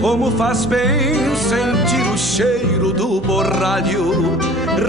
Como faz bem sentir o cheiro do borralho,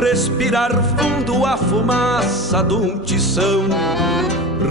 respirar fundo a fumaça de um tição.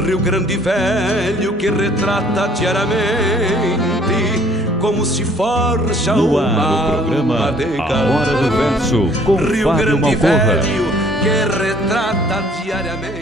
Rio Grande Velho que retrata diariamente como se forja no ar, o programa de A Hora do Verso com Rio Fábio Grande Malcorra. Velho que retrata diariamente.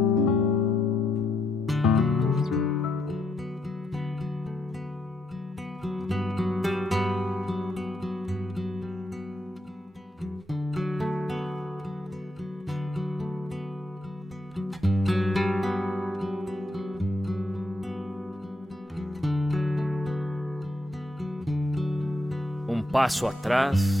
Passo atrás,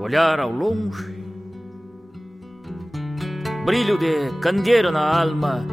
olhar ao longe, brilho de candeeiro na alma,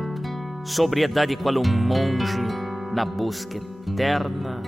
sobriedade qual um monge na busca eterna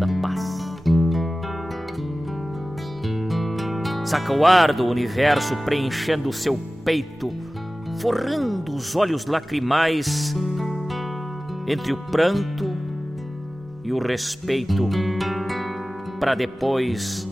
da paz. Saca o ar do universo preenchendo o seu peito, forrando os olhos lacrimais entre o pranto e o respeito para depois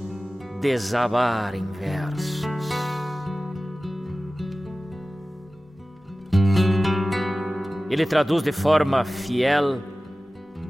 desabar em versos. Ele traduz de forma fiel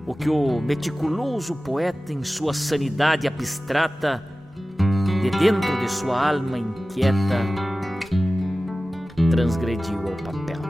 o que o meticuloso poeta, em sua sanidade abstrata, de dentro de sua alma inquieta, transgrediu ao papel.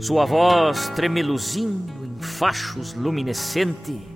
Sua voz tremeluzindo em fachos luminescente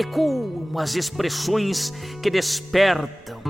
ecoam as expressões que despertam,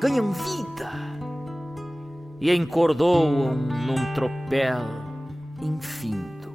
ganham vida e encordoam num tropel infindo.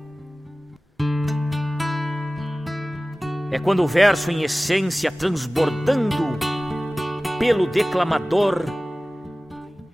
É quando o verso, em essência, transbordando pelo declamador,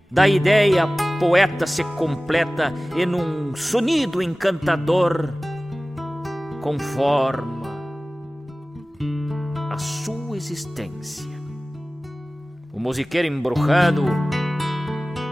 da ideia poeta se completa em um sonido encantador, conforma a sua existência. O musiqueiro embrujado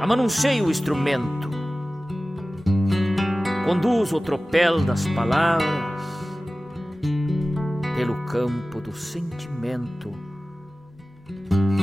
amanuncia o instrumento, conduz o tropel das palavras pelo campo do sentimento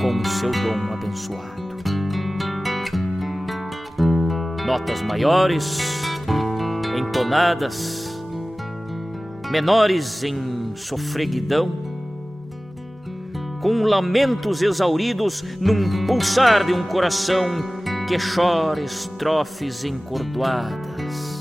com o seu dom abençoado. Notas maiores, entonadas, menores em sofreguidão, com lamentos exauridos num pulsar de um coração que chora estrofes encordoadas.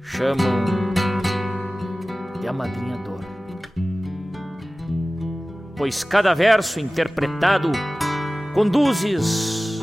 Chamam de amadrinhador. Pois cada verso interpretado conduzes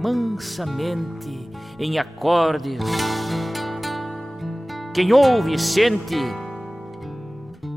mansamente em acordes. Quem ouve e sente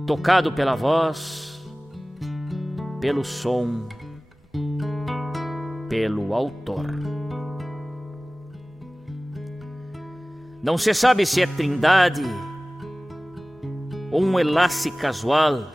tocado pela voz, pelo som, pelo autor. Não se sabe se é trindade ou um enlace casual,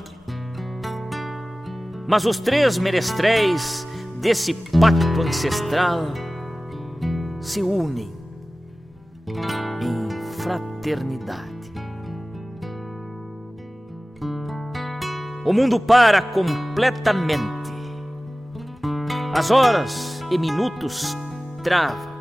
mas os três menestréis desse pacto ancestral se unem em fraternidade. O mundo para completamente. As horas e minutos travam.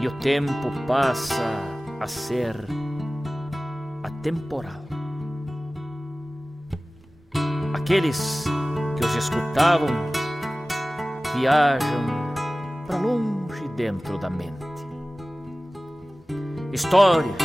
E o tempo passa a ser atemporal. Aqueles que os escutavam viajam para longe dentro da mente. Histórias,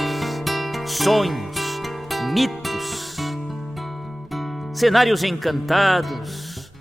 sonhos, mitos cenários encantados,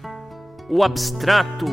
o abstrato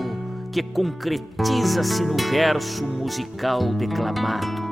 que concretiza-se no verso musical declamado,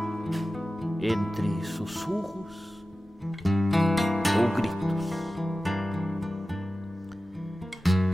entre sussurros ou gritos.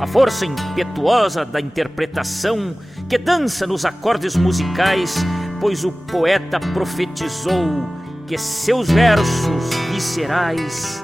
A força impetuosa da interpretação que dança nos acordes musicais, pois o poeta profetizou que seus versos viscerais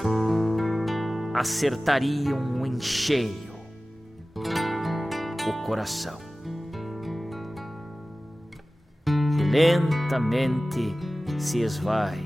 acertariam em cheio o coração. E lentamente se esvai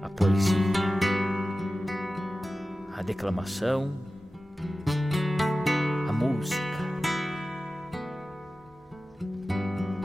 a poesia, a declamação, a música.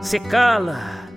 Se cala,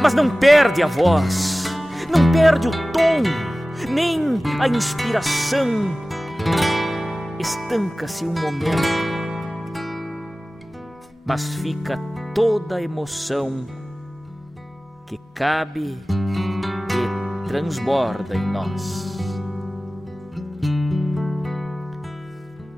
mas não perde a voz, não perde o tom, nem a inspiração estanca-se um momento, mas fica toda a emoção que cabe e transborda em nós.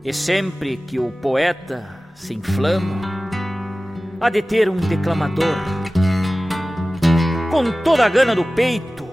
E sempre que o poeta se inflama, há de ter um declamador com toda a gana do peito,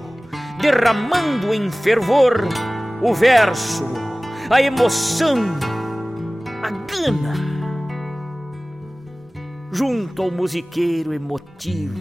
derramando em fervor o verso a emoção, a gana, junto ao musiqueiro emotivo,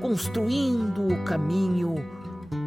construindo o caminho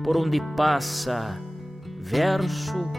por onde passa verso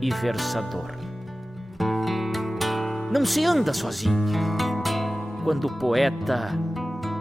e versador. Não se anda sozinho quando o poeta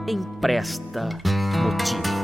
empresta motivo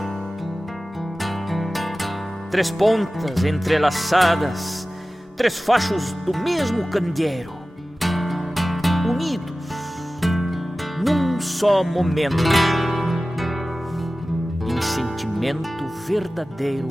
três pontas entrelaçadas, três fachos do mesmo candeeiro, unidos num só momento, em sentimento verdadeiro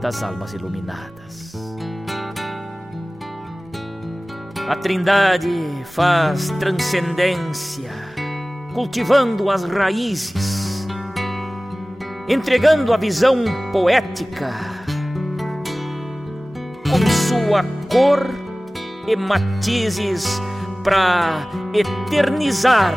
das almas iluminadas. A Trindade faz transcendência, cultivando as raízes entregando a visão poética com sua cor e matizes para eternizar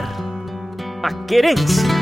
a querência.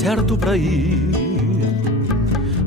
Certo para ir.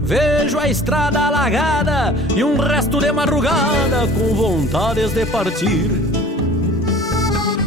Vejo a estrada alagada e um resto de madrugada com vontades de partir.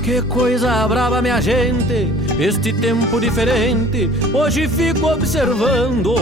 Que coisa brava, minha gente, este tempo diferente, hoje fico observando.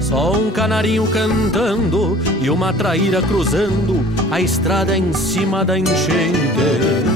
Só um canarinho cantando e uma traíra cruzando a estrada em cima da enchente.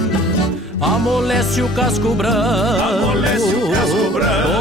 Amolece o casco branco, amolece o casco branco,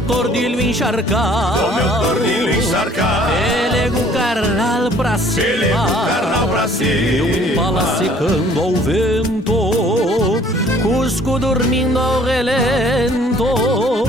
meu tordilho encharcado, o meu tordilho encharcado. Ele o carnal pra cima, ele o carnal pra cima, e um pala secando ao vento, Cusco dormindo ao relento,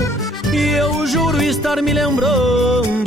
e eu juro estar me lembrando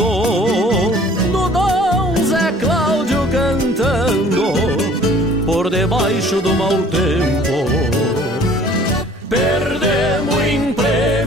do Dom Zé Cláudio cantando por debaixo do mau tempo. Perdemos o emprego,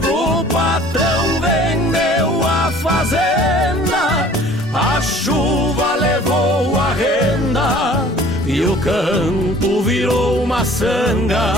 chuva levou a renda e o campo virou uma sanga.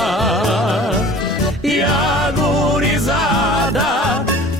E a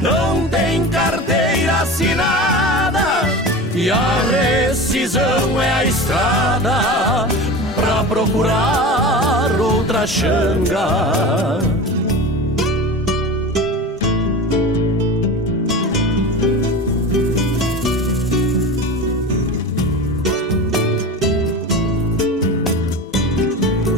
não tem carteira assinada e a rescisão é a estrada pra procurar outra xanga.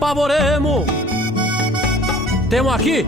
Apavoremos. Temos aqui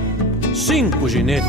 cinco ginetes,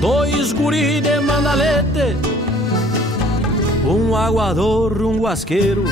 dois guri de mandalete, um aguador, um guasqueiro.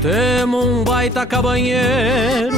Temos um baita cabanheiro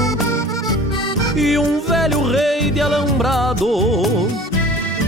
e um velho rei de alambrado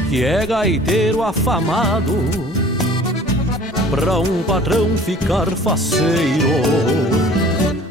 que é gaiteiro afamado pra um patrão ficar faceiro.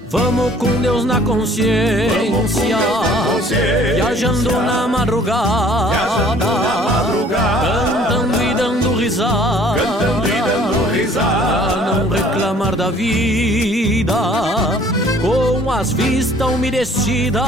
Vamos com Deus na consciência, consciência viajando na madrugada, viajando na madrugada cantando e dando risada, cantando e dando risada, pra não reclamar da vida, com as vistas umedecidas,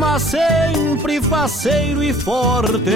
mas sempre faceiro e forte,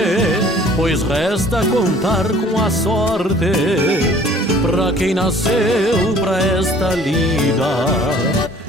pois resta contar com a sorte pra quem nasceu pra esta lida.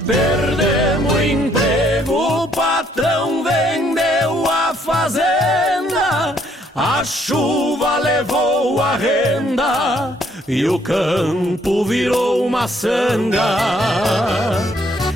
Perdemos o emprego, o patrão vendeu a fazenda, a chuva levou a renda e o campo virou uma sanga.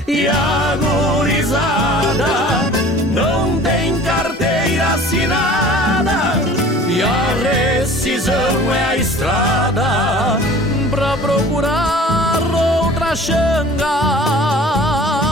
E a gurizada não tem carteira assinada e a rescisão é a estrada pra procurar outra xanga.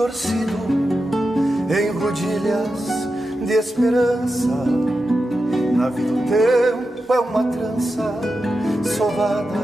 Torcido em rodilhas de esperança. Na vida o tempo é uma trança sovada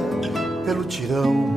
pelo tirão.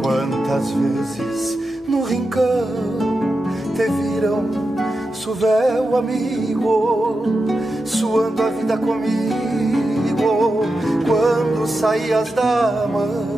Quantas vezes no rincão te viram, suvel amigo, suando a vida comigo, quando saías da mão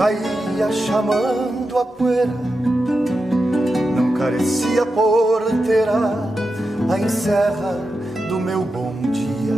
caía chamando a poeira. Não carecia porteira a encerra do meu bom dia.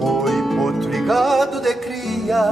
Oi, potro e gado de cria,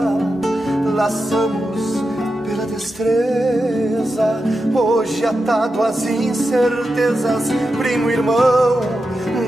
laçamos pela destreza. Hoje atado às incertezas, primo irmão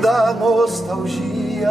da nostalgia.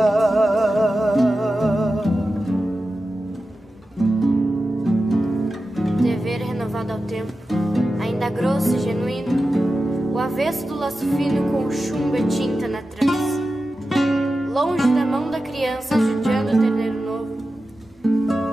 Ainda grosso e genuíno, o avesso do laço fino com o chumbo e tinta na trança. Longe da mão da criança judiando o terneiro novo,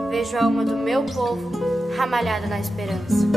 vejo a alma do meu povo ramalhada na esperança.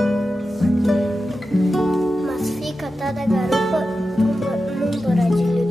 Mas fica atada a garupa num douradilho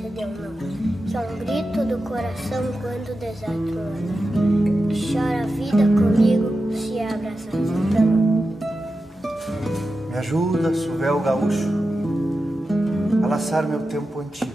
perpétua inércia de um é grito do coração quando desato um Chora a vida comigo, se abraça da mão. Me ajuda, Suvel Gaúcho, a laçar meu tempo antigo.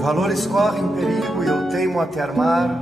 Valores correm perigo e eu teimo a te armar,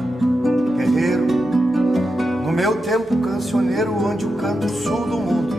guerreiro. No meu tempo cancioneiro, onde o canto sul do mundo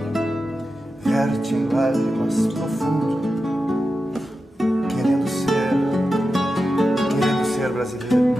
verte em lágrimas profundas brasileiro.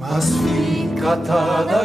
Mas fica atada a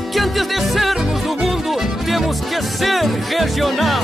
que antes de sermos do mundo, temos que ser regional.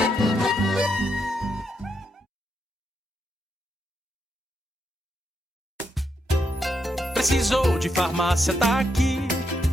Precisou de farmácia, tá aqui.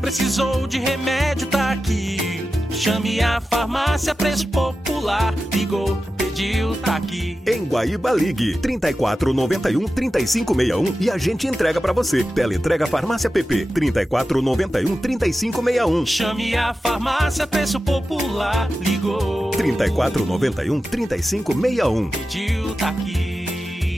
Precisou de remédio, tá aqui. Chame a farmácia Preço Popular. Ligou, pediu, tá aqui. Em Guaíba Ligue 3491 3561 e a gente entrega para você. Tela entrega Farmácia PP 3491 3561. Chame a farmácia Preço Popular. Ligou. 3491 3561. Pediu, tá aqui.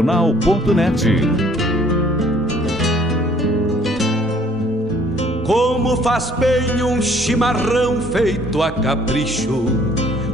Regional.net. Como faz bem um chimarrão feito a capricho,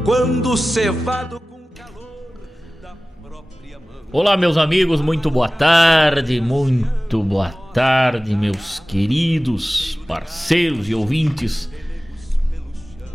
quando cevado com calor da própria mão. Olá, meus amigos, muito boa tarde, muito boa tarde, meus queridos parceiros e ouvintes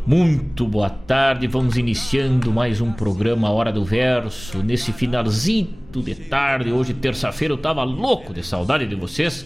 muito boa tarde, vamos iniciando mais um programa Hora do Verso. Nesse finalzinho de tarde, hoje terça-feira, eu tava louco de saudade de vocês.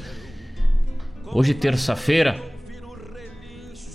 Hoje terça-feira,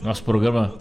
nosso programa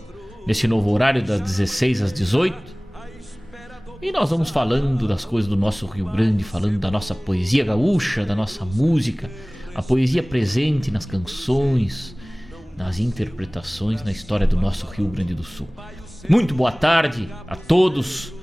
nesse novo horário das 16 às 18. E nós vamos falando das coisas do nosso Rio Grande, falando da nossa poesia gaúcha, da nossa música, a poesia presente nas canções, nas interpretações na história do nosso Rio Grande do Sul. Muito boa tarde a todos.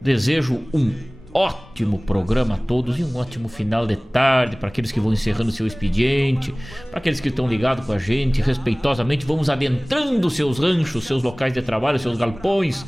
Desejo um ótimo programa a todos e um ótimo final de tarde para aqueles que vão encerrando seu expediente, para aqueles que estão ligados com a gente, respeitosamente vamos adentrando seus ranchos, seus locais de trabalho, seus galpões,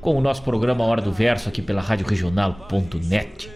com o nosso programa Hora do Verso aqui pela Rádio Regional.net.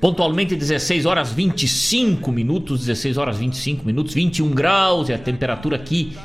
Pontualmente 16 horas 25 minutos, 16 horas 25 minutos, 21 graus é a temperatura aqui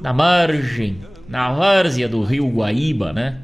na margem, na várzea do Rio Guaíba, né?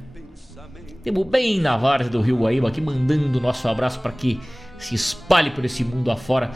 Temos bem na várzea do Rio Guaíba aqui mandando nosso abraço para que se espalhe por esse mundo afora,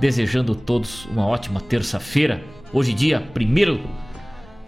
desejando todos uma ótima terça-feira. Hoje dia 1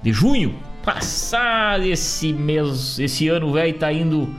de junho, passar esse mês, esse ano velho tá indo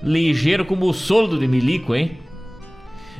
ligeiro como o soldo de milico, hein?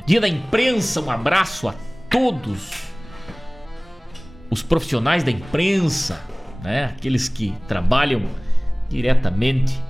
Dia da imprensa, um abraço a todos os profissionais da imprensa, né? Aqueles que trabalham diretamente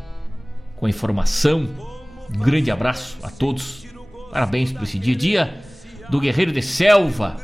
com a informação. Um grande abraço a todos. Parabéns por esse dia. Dia do Guerreiro de Selva.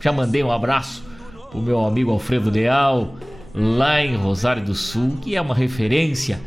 Já mandei um abraço pro meu amigo Alfredo Leal, lá em Rosário do Sul, que é uma referência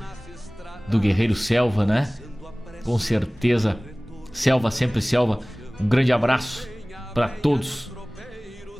do Guerreiro Selva, né? Com certeza, Selva sempre Selva. Um grande abraço para todos.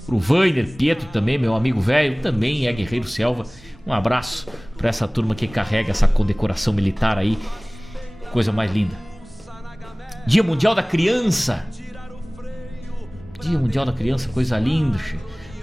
Pro Vainer Pietro também, meu amigo velho, também é Guerreiro Selva. Um abraço para essa turma que carrega essa condecoração militar aí. Coisa mais linda. Dia Mundial da Criança. Dia Mundial da Criança, coisa linda.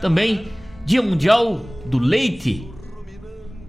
Também Dia Mundial do Leite.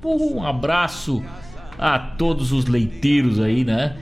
Um abraço a todos os leiteiros aí, né?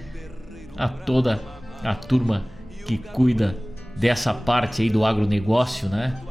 A toda a turma que cuida dessa parte aí do agronegócio, né?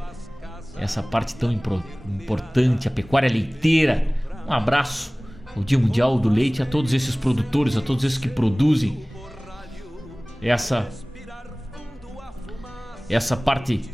Essa parte tão importante, a pecuária leiteira. Um abraço, o Dia Mundial do Leite, a todos esses produtores, a todos esses que produzem essa essa parte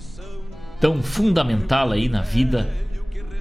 tão fundamental aí na vida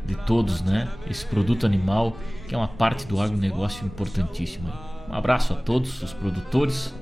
de todos, né? Esse produto animal que é uma parte do agronegócio importantíssima. Um abraço a todos os produtores.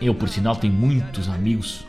Eu, por sinal, tenho muitos amigos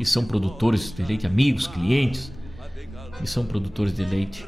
que são produtores de leite, amigos, clientes que são produtores de leite.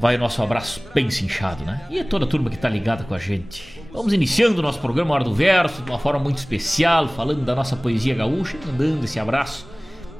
Vai o nosso abraço bem cinchado, né? E é toda a turma que está ligada com a gente. Vamos iniciando o nosso programa Hora do Verso de uma forma muito especial, falando da nossa poesia gaúcha, mandando esse abraço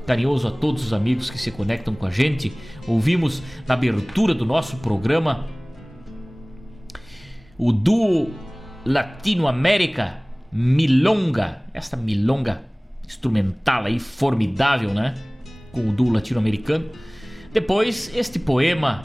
carinhoso a todos os amigos que se conectam com a gente. Ouvimos na abertura do nosso programa o duo Latino-América Milonga, esta milonga instrumental aí formidável, né? Com o duo latino-americano. Depois, este poema,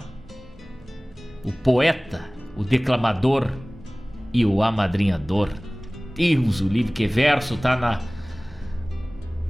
o poeta, o declamador e o amadrinhador. Deus, o livro que verso tá na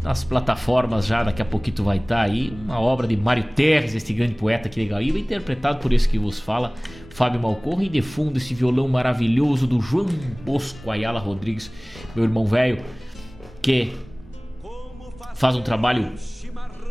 nas plataformas já, daqui a pouquinho vai estar tá aí, uma obra de Mário Terres, este grande poeta que legal, e interpretado por esse que vos fala, Fábio Malcorra, e de fundo esse violão maravilhoso do João Bosco Ayala Rodrigues, meu irmão velho, que faz um trabalho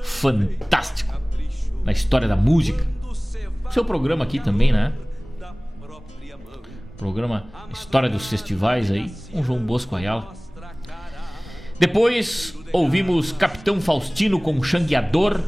fantástico na história da música. Seu programa aqui também, né? Programa História dos Festivais aí, com João Bosco Ayala. Depois ouvimos Capitão Faustino com Xangueador.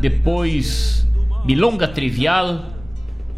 Depois Milonga Trivial.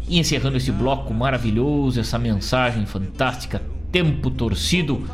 E encerrando esse bloco maravilhoso, essa mensagem fantástica, Tempo Torcido,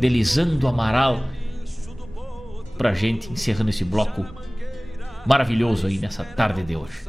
Delizando Amaral. Pra gente, encerrando esse bloco maravilhoso aí nessa tarde de hoje.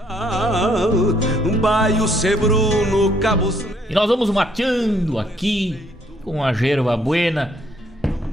E nós vamos mateando aqui com a gerva buena,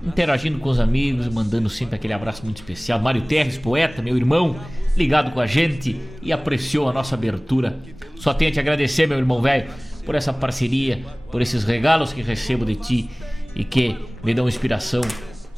interagindo com os amigos, mandando sempre aquele abraço muito especial. Mário Terres, poeta, meu irmão, ligado com a gente e apreciou a nossa abertura. Só tenho a te agradecer, meu irmão velho, por essa parceria, por esses regalos que recebo de ti e que me dão inspiração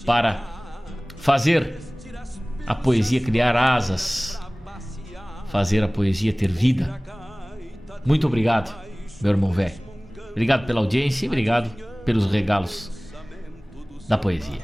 para fazer a poesia criar asas, fazer a poesia ter vida. Muito obrigado, meu irmão velho. Obrigado pela audiência e obrigado pelos regalos da poesia.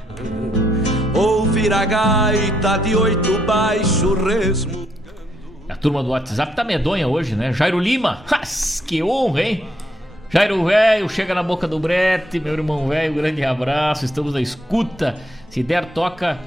Ouvir a gaita de oito baixo resmo. A turma do WhatsApp tá medonha hoje, né? Jairo Lima, que honra, hein? Jairo velho, chega na boca do brete, meu irmão velho, grande abraço, estamos na escuta. Se der, toca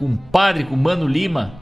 com o padre, com o Mano Lima.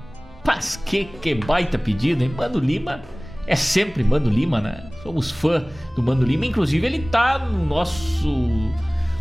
Mas que, que baita pedido, hein? Mano Lima é sempre Mano Lima, né? Somos fã do Mano Lima. Inclusive, ele tá no nosso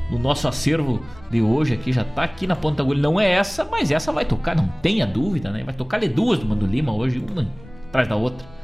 no nosso acervo de hoje aqui, já tá aqui na ponta agulha. Não é essa, mas essa vai tocar, não tenha dúvida, né? Vai tocar de duas do Mano Lima hoje, uma atrás da outra.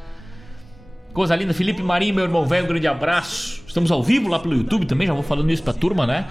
Coisa linda, Felipe Marinho, meu irmão velho, um grande abraço. Estamos ao vivo lá pelo YouTube também, já vou falando isso pra turma, né?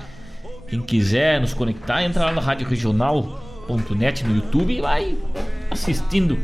Quem quiser nos conectar, entra lá na Rádio Regional.net no YouTube e vai assistindo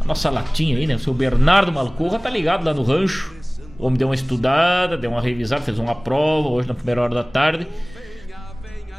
a nossa latinha aí, né? O seu Bernardo Malcorra tá ligado lá no rancho. O homem deu uma estudada, deu uma revisada, fez uma prova hoje na primeira hora da tarde.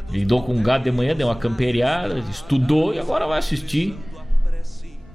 Lidou com um gado de manhã, deu uma camperiada, estudou e agora vai assistir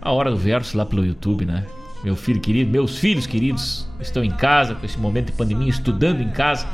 a hora do verso lá pelo YouTube, né? Meu filho querido, meus filhos queridos estão em casa com esse momento de pandemia, estudando em casa.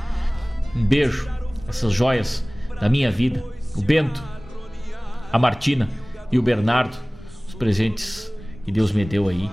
Um beijo, essas joias da minha vida. O Bento, a Martina e o Bernardo, os presentes que Deus me deu aí.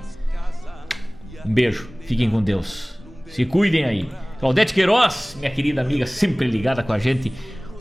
Um beijo, fiquem com Deus. Se cuidem aí. Claudete Queiroz, minha querida amiga, sempre ligada com a gente.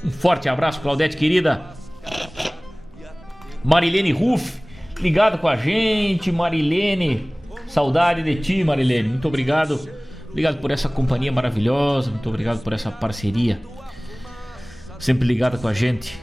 Um forte abraço, Claudete querida. Marilene Ruff, ligada com a gente. Marilene, saudade de ti, Marilene. Muito obrigado. Obrigado por essa companhia maravilhosa. Muito obrigado por essa parceria. Sempre ligada com a gente.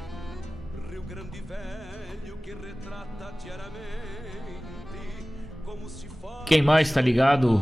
Quem mais está ligado?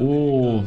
O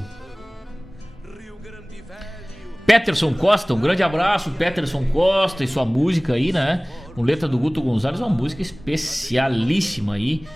Peterson Costa, um grande abraço, Peterson Costa e sua música aí, né? Com letra do Guto Gonzalez, uma música especialíssima aí.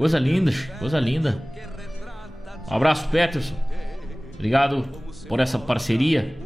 Coisa linda, coisa linda. Um abraço, Peterson. Obrigado por essa parceria.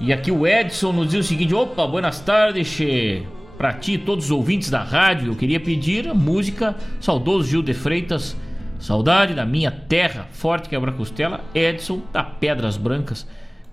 E aqui o Edson nos diz o seguinte: opa, buenas tardes, che. Para ti todos os ouvintes da rádio, eu queria pedir a música Saudoso Gil de Freitas, Saudade da Minha Terra, Forte Quebra-Costela, Edson da Pedras Brancas.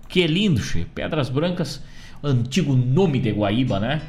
Que lindo, che. Pedras Brancas, antigo nome de Guaíba, né?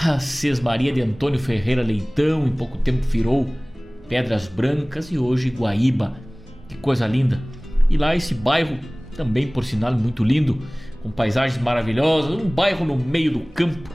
A Maria de Antônio Ferreira Leitão, em pouco tempo virou Pedras Brancas e hoje Guaíba. Que coisa linda. E lá esse bairro, também por sinal muito lindo, com paisagens maravilhosas, um bairro no meio do campo.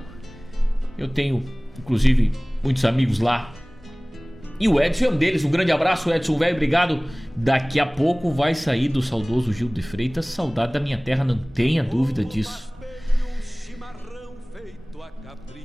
Eu tenho, inclusive, muitos amigos lá. E o Edson é um deles. Um grande abraço, Edson, velho. Obrigado. Daqui a pouco vai sair do saudoso Gil de Freitas. Saudade da minha terra, não tenha dúvida disso.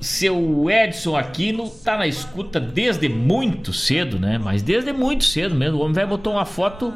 Seu Edson Aquino tá na escuta desde muito cedo, né? Mas desde muito cedo mesmo. O homem vai botar uma foto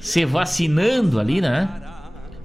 se vacinando ali, né?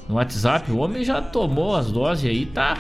No WhatsApp. O homem já tomou as doses aí, tá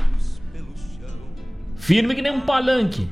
firme que nem um palanque.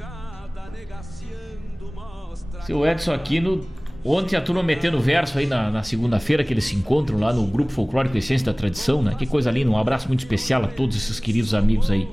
Seu Edson Aquino, ontem a turma metendo verso aí na, na segunda-feira que eles se encontram lá no Grupo Folclórico Essência da Tradição, né? Que coisa linda, um abraço muito especial a todos esses queridos amigos aí.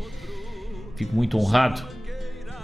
Fico muito honrado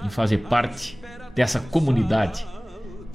em fazer parte dessa comunidade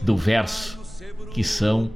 do verso que são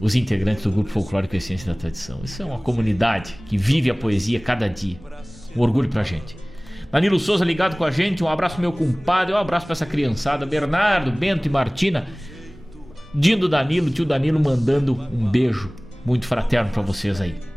os integrantes do Grupo Folclórico Essência da Tradição. Isso é uma comunidade que vive a poesia cada dia. Um orgulho pra gente. Danilo Souza ligado com a gente, um abraço meu compadre, um abraço pra essa criançada, Bernardo, Bento e Martina. Dindo Danilo, tio Danilo mandando um beijo muito fraterno para vocês aí.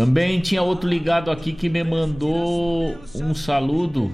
Também tinha outro ligado aqui que me mandou um saludo.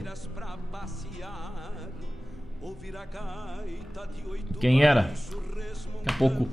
Quem era? Daqui a pouco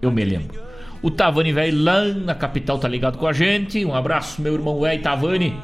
eu me lembro. O Tavani velho lá na capital tá ligado com a gente. Um abraço, meu irmão velho Tavani.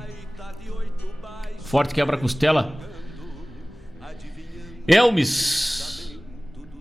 Forte quebra-costela. Elmes.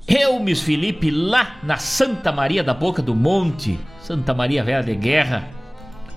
Elmes Felipe lá na Santa Maria da Boca do Monte. Santa Maria Velha de Guerra.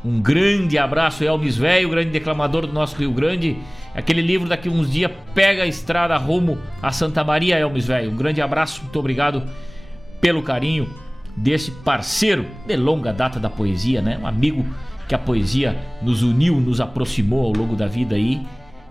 Um grande abraço, Elmes Velho, grande declamador do nosso Rio Grande. Aquele livro daqui uns dias pega a estrada rumo a Santa Maria, Elmes Velho. Um grande abraço, muito obrigado pelo carinho desse parceiro de longa data da poesia, né? Um amigo que a poesia nos uniu, nos aproximou ao longo da vida aí.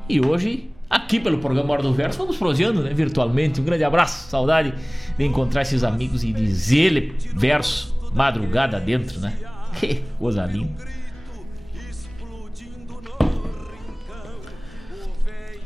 E hoje, aqui pelo programa Hora do Verso, vamos proseando, né? Virtualmente. Um grande abraço, saudade de encontrar esses amigos e dizer verso madrugada dentro, né? Que coisa linda.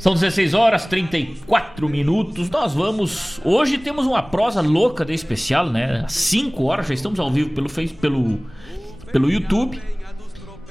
São 16 horas 34 minutos. Nós vamos. Hoje temos uma prosa louca de especial, né? Às 5 horas já estamos ao vivo pelo, pelo, pelo YouTube.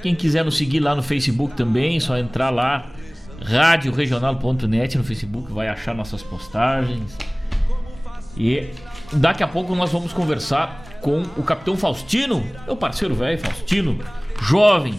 Quem quiser nos seguir lá no Facebook também, só entrar lá, radioregional.net no Facebook, vai achar nossas postagens. E daqui a pouco nós vamos conversar com o Capitão Faustino, meu parceiro velho, Faustino, jovem,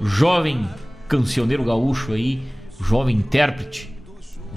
jovem cancioneiro gaúcho aí jovem intérprete,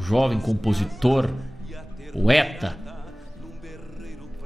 jovem compositor, poeta,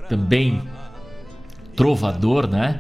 também trovador, né?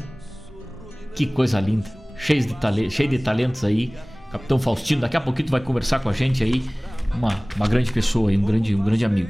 Que coisa linda, cheio de, cheio de talentos aí. Capitão Faustino, daqui a pouquinho tu vai conversar com a gente aí, uma, uma grande pessoa aí, um grande, um grande amigo.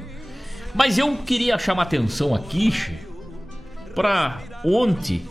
Mas eu queria chamar atenção aqui, para ontem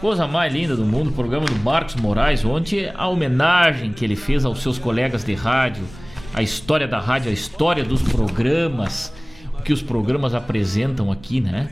Coisa mais linda do mundo, programa do Marcos Moraes. Ontem, a homenagem que ele fez aos seus colegas de rádio, a história da rádio, a história dos programas, o que os programas apresentam aqui, né?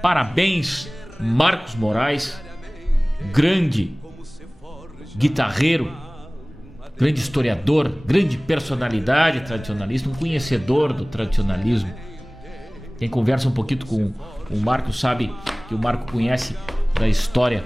Parabéns, Marcos Moraes, grande guitarreiro, grande historiador, grande personalidade tradicionalista, um conhecedor do tradicionalismo. Quem conversa um pouquinho com o Marco sabe que o Marco conhece da história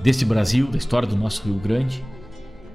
desse Brasil, da história do nosso Rio Grande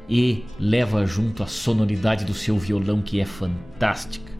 e leva junto a sonoridade do seu violão que é fantástica.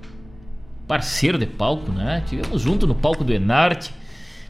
Parceiro de palco, né? Tivemos junto no palco do Enarte,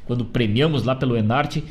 quando premiamos lá pelo Enarte,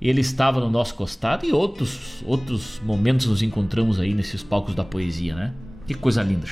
ele estava no nosso costado e outros outros momentos nos encontramos aí nesses palcos da poesia, né? Que coisa linda.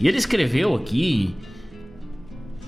E ele escreveu aqui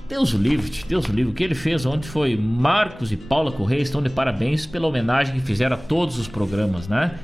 Deus o livre, Deus o livre. O que ele fez ontem foi Marcos e Paula Correia estão de parabéns pela homenagem que fizeram a todos os programas, né?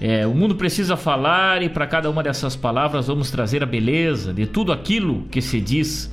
É, o mundo precisa falar e para cada uma dessas palavras vamos trazer a beleza de tudo aquilo que se diz.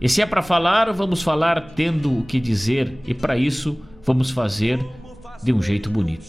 E se é para falar, vamos falar tendo o que dizer e para isso vamos fazer de um jeito bonito.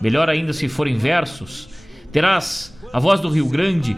Melhor ainda se forem versos. Terás a voz do Rio Grande,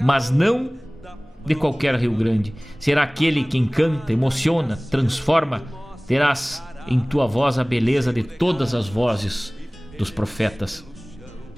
mas não de qualquer Rio Grande. Será aquele que encanta, emociona, transforma. Terás em tua voz a beleza de todas as vozes dos profetas,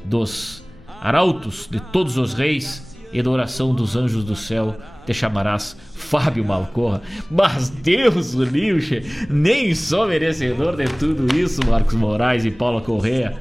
dos arautos de todos os reis e da oração dos anjos do céu. Te chamarás Fábio Malcorra. Mas Deus o livre, nem sou merecedor de tudo isso, Marcos Moraes e Paula Correa.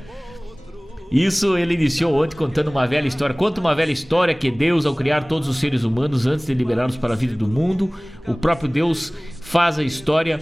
Isso ele iniciou ontem contando uma velha história. Conta uma velha história que Deus, ao criar todos os seres humanos antes de liberá-los para a vida do mundo, o próprio Deus faz a história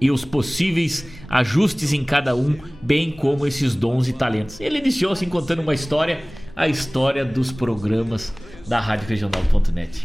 e os possíveis ajustes em cada um, bem como esses dons e talentos. Ele iniciou assim contando uma história, a história dos programas da Rádio Regional.net.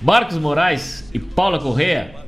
Marcos Moraes e Paula Correa,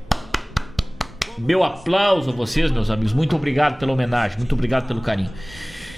meu aplauso a vocês, meus amigos. Muito obrigado pela homenagem, muito obrigado pelo carinho.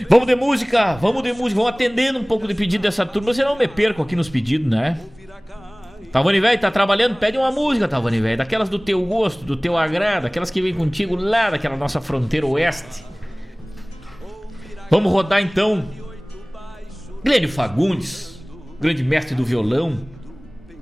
Vamos de música, vamos de música, vamos atendendo um pouco de pedido dessa turma, senão eu me perco aqui nos pedidos, né? Tavani velho, tá trabalhando? Pede uma música, Tavani velho. Daquelas do teu gosto, do teu agrado, aquelas que vem contigo lá daquela nossa fronteira oeste. Vamos rodar então. Glênio Fagundes, grande mestre do violão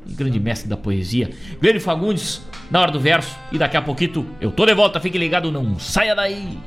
grande mestre da poesia. Glênio Fagundes, na hora do verso. E daqui a pouquinho eu tô de volta, fique ligado, não saia daí.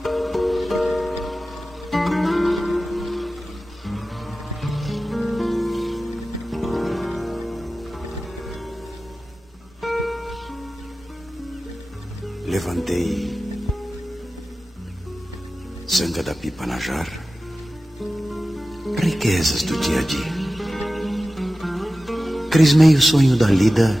Crismei o sonho da lida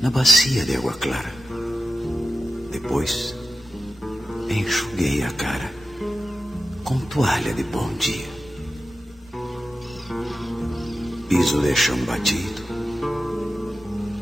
na bacia de água clara. Depois, enxuguei a cara com toalha de bom dia. Piso de chão batido,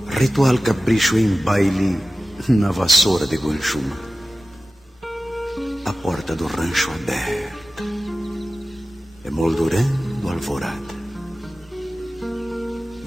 ritual capricho em baile na vassoura de Guanchuma. A porta do rancho aberta, emoldurando alvorada.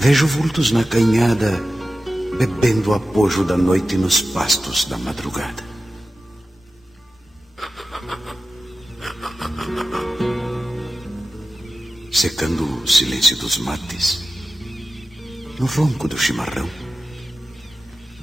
Vejo vultos na canhada, bebendo o apojo da noite nos pastos da madrugada. Secando o silêncio dos mates, no ronco do chimarrão,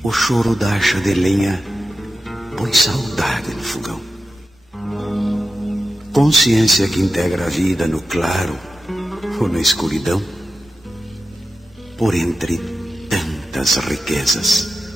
o choro da acha de lenha põe saudade no fogão. Consciência que integra a vida no claro ou na escuridão, por entre tantas riquezas,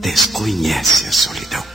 desconhece a solidão.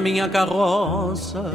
Minha carroça.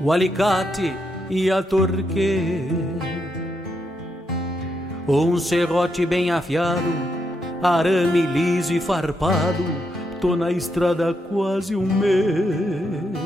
O alicate e a torque. Um serrote bem afiado, arame liso e farpado. Tô na estrada quase um mês.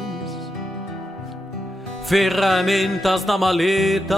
Ferramentas na maleta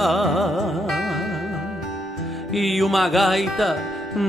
e uma gaita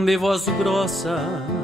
de voz grossa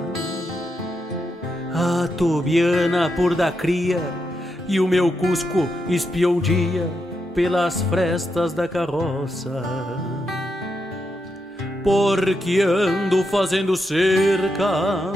a tubiana por da cria e o meu cusco espiou o dia pelas frestas da carroça. Porque ando fazendo cerca,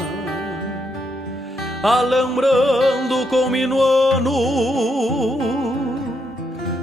alambrando com minuano,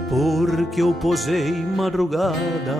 porque eu posei madrugada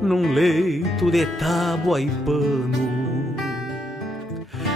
num leito de tábua e pano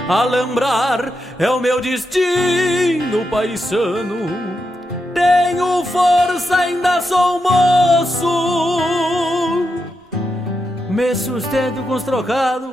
Alambrar é o meu destino, paisano. Tenho força, ainda sou moço. Me sustento com os trocados,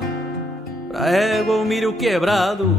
pra égua um milho quebrado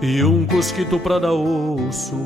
e um cosquito pra dar osso.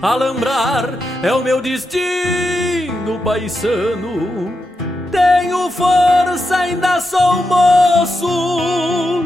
Alambrar é o meu destino, paisano. Tenho força, ainda sou moço.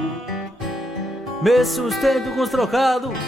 Me sustento com os trocados,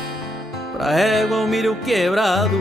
pra égua um milho quebrado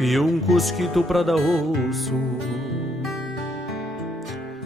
e um cusquito pra dar osso.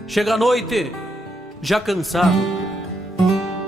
Chega a noite, já cansado,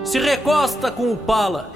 se recosta com o pala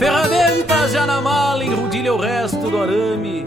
Ferramentas já na mala, enrudilha o resto do arame.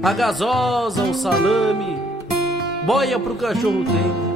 A gasosa, o salame, boia pro cachorro tem.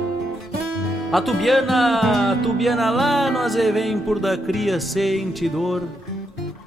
A tubiana, a tubiana lá no azevém por da cria sente dor.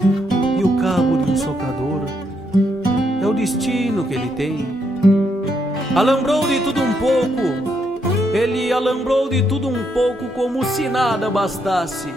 E o cabo de um socador é o destino que ele tem. Alambrou de tudo um pouco, ele alambrou de tudo um pouco como se nada bastasse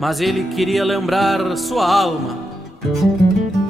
mas ele queria lembrar sua alma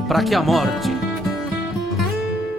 para que a morte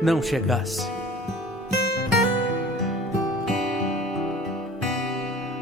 não chegasse.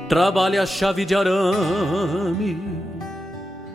Trabalha a chave de arame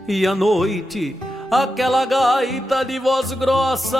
e à noite aquela gaita de voz grossa.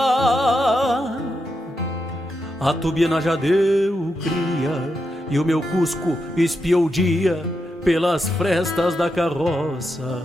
A tubiana já deu cria e o meu cusco espiou o dia pelas frestas da carroça.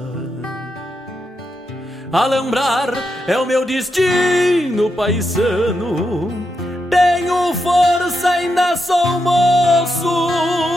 Alambrar é o meu destino, paisano. Tenho força, ainda sou moço.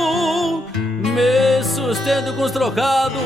Me sustento com os trocados,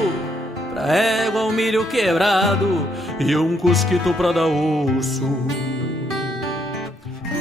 pra égua, um milho quebrado e um cusquito pra dar osso.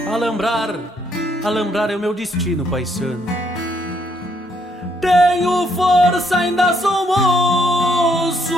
Alambrar, alambrar é o meu destino, paisano tenho força, ainda sou moço.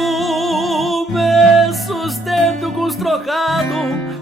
Me sustento com os trocados,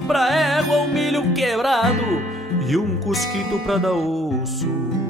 pra égua um milho quebrado e um cusquito pra dar osso.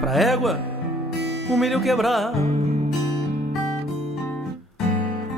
Pra égua, um milho quebrado.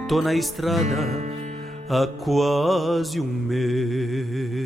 Tô na estrada há quase um mês.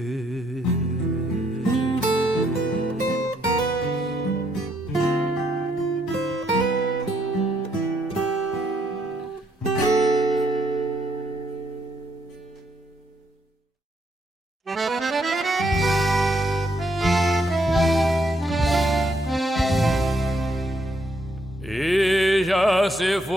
Se for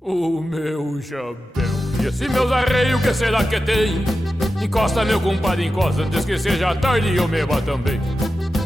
o meu chapéu. E esse meus arreios, que será que tem? Encosta, meu compadre, encosta, antes que seja tarde eu me vá também.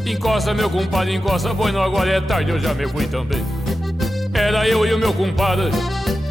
Encosta, meu compadre, encosta, bueno, agora é tarde, eu já me fui também. Era eu e o meu compadre,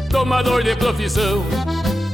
tomador de profissão.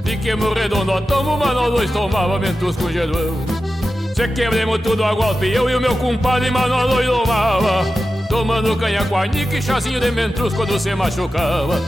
Fiquemos redondo, tomo uma, nós dois tomava mentos com gelão. Se quebremos tudo a golpe, eu e o meu compadre, mas nós dois tomava. Tomando canha quarnique, chazinho de mentruz quando se machucava.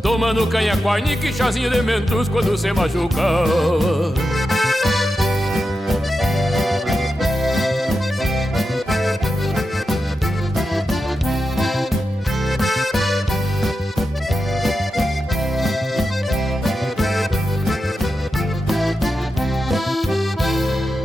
Tomando canha quarnique, chazinho de mentruz quando se machucava.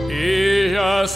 E já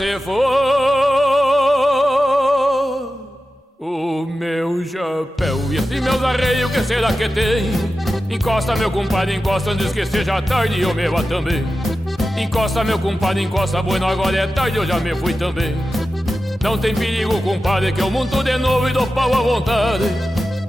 foi chapéu. E esse meus arreios, que será que tem? Encosta, meu compadre, encosta antes que seja tarde eu me vá também. Encosta, meu compadre, encosta, bueno, agora é tarde, eu já me fui também. Não tem perigo, compadre, que eu monto de novo e dou pau à vontade.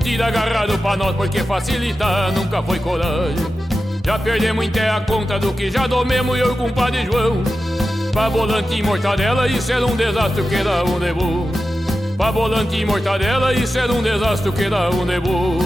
Tira agarrado pra nós, porque facilitar nunca foi coragem. Já perdemos até a conta do que já domemos eu e o compadre João. Pra volante e mortadela, isso era um desastre que era um nebo Pra volante e mortadela, isso era um desastre que era um nebu.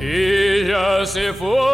E já se foi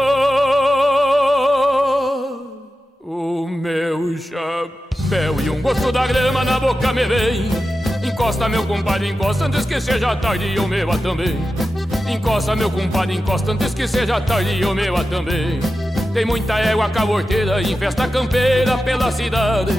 gosto da grama na boca me vem. Encosta, meu compadre, encosta antes que seja tarde e eu me vá também. Encosta, meu compadre, encosta antes que seja tarde e eu me vá também. Tem muita égua cavorteira em festa campeira pela cidade.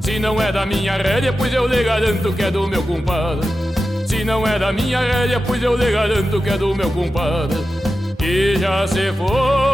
Se não é da minha rédea, pois eu lhe garanto que é do meu compadre. Se não é da minha rédea, pois eu lhe garanto que é do meu compadre. E já se foi.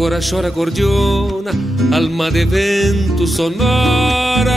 Agora chora gordiona, alma de vento sonora.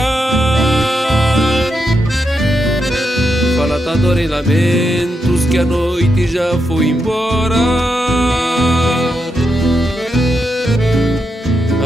Falatador em lamentos que a noite já foi embora.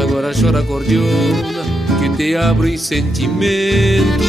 Agora chora gordiona, que te abro em sentimento.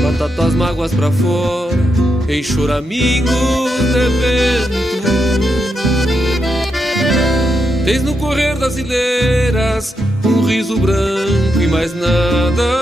Bota tuas mágoas pra fora, em choramingos de vento. Tens no correr das ilheiras um riso branco e mais nada.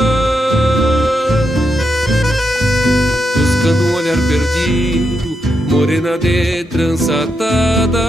Buscando um olhar perdido, morena de trançatada.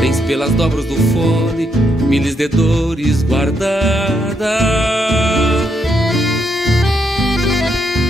Tens pelas dobras do fone milhas de dores guardadas.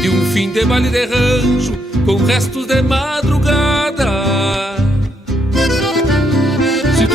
De um fim de baile de rancho com restos de madrugada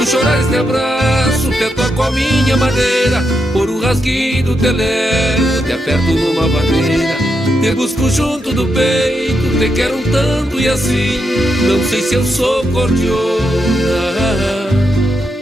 tu chorares te abraço, te toco a minha madeira, por um rasguido te levo, te aperto numa madeira, te busco junto do peito, te quero um tanto e assim, não sei se eu sou cordiona,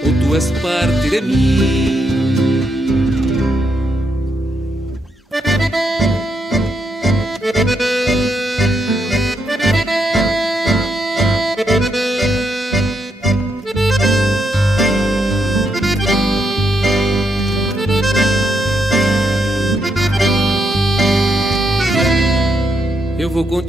ou tu és parte de mim.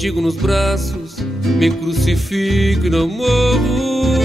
Contigo nos braços, me crucifico e não morro.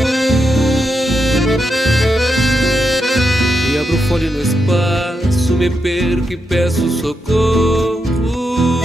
E abro folha no espaço, me perco e peço socorro.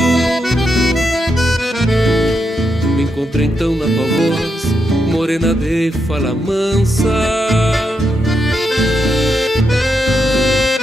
Me encontrei então na tua voz, morena de fala mansa.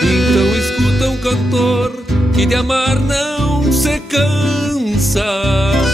Então escuta um cantor que de amar não se cansa.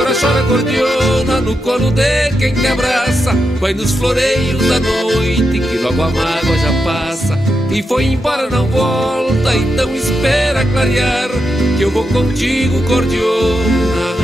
Agora chora cordiona no colo de quem te abraça. Vai nos floreios da noite que logo a mágoa já passa. E foi embora, não volta, então espera clarear. Que eu vou contigo, cordiona,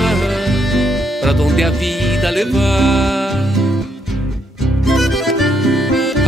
pra onde a vida levar.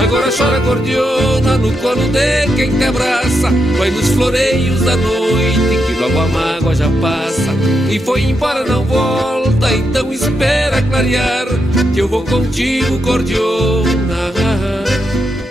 Agora chora cordiona no colo de quem te abraça Vai nos floreios da noite que logo a mágoa já passa E foi embora, não volta, então espera clarear Que eu vou contigo cordiona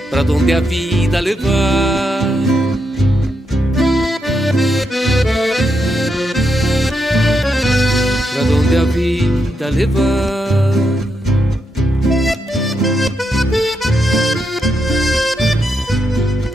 Pra onde a vida levar Pra onde a vida levar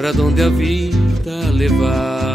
para onde a vida levar.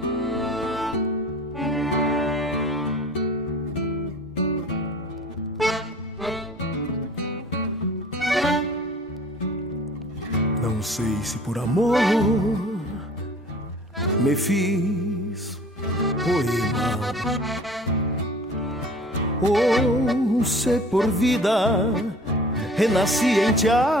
Te amame.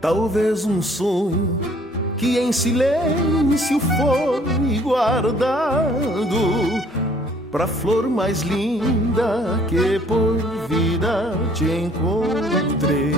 Talvez um sonho que em silêncio foi guardado pra flor mais linda que por vida te encontrei.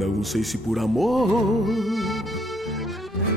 Não sei se por amor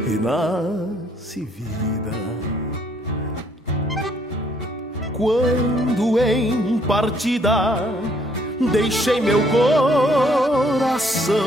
renasce vida. Quando em partida deixei meu coração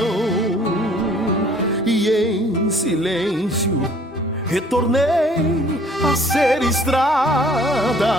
e em silêncio retornei a ser estrada,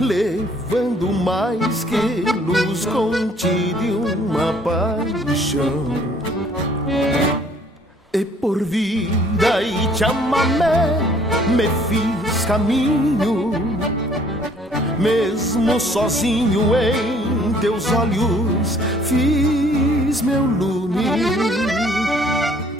levando mais que luz contida e uma paixão. E por vida e chamamé me fiz caminho, mesmo sozinho em teus olhos fiz meu lume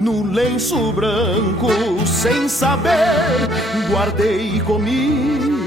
no lenço branco, sem saber, guardei comigo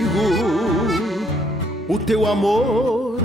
o teu amor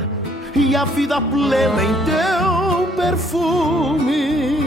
e a vida plena em teu perfume.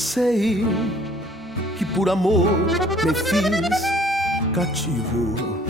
Sei que por amor me fiz cativo.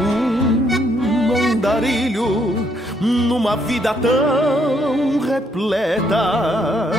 Um andarilho numa vida tão repleta.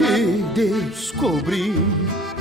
E descobri,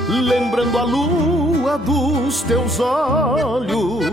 lembrando a lua dos teus olhos,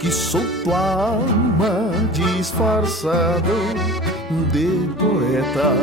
que sou tua alma disfarçada de poeta.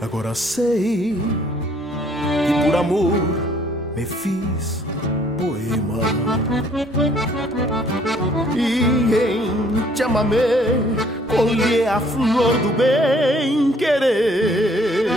Agora sei que por amor me fiz poema. E em chamamé colhei a flor do bem querer.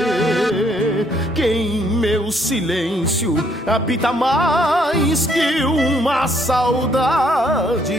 Que em meu silêncio habita mais que uma saudade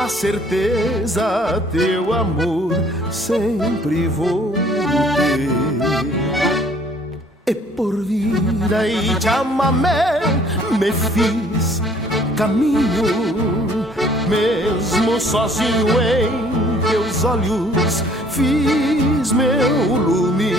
uma certeza, teu amor sempre vou ter. E por vida e chamamé me fiz caminho, mesmo sozinho em teus olhos, fiz meu lume.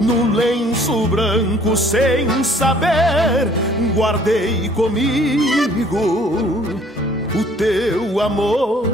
No lenço branco, sem saber, guardei comigo o teu amor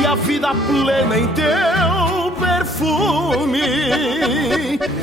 e a vida plena em teu perfume.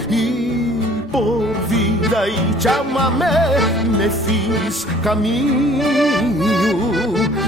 E por vida e chamamé me fiz caminho,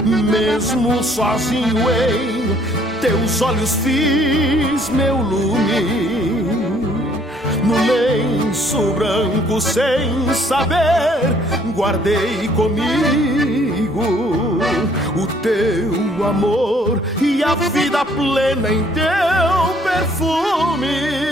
mesmo sozinho em teus olhos fiz meu lume no lenço branco sem saber, guardei comigo o teu amor e a vida plena em teu perfume.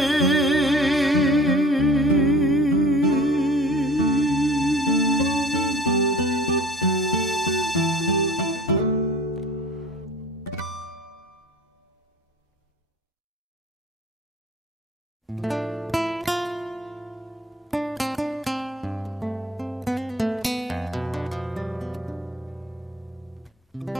thank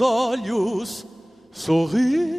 olhos sorrindo.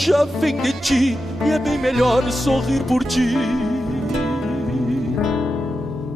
Já vem de ti e é bem melhor sorrir por ti.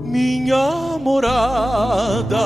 Minha morada.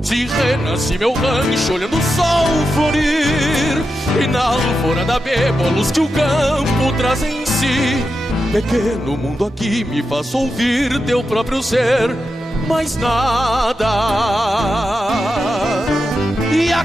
Se renasce meu rancho olhando o sol florir E na alvorada bébolos que o campo traz em si. Pequeno mundo aqui me faz ouvir teu próprio ser Mais nada. E a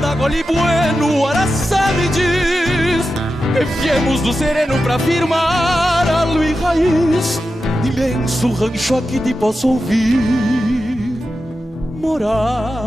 cada gole bueno Araçá me diz Que viemos do sereno pra firmar a lua e raiz Imenso rancho aqui te posso ouvir morada.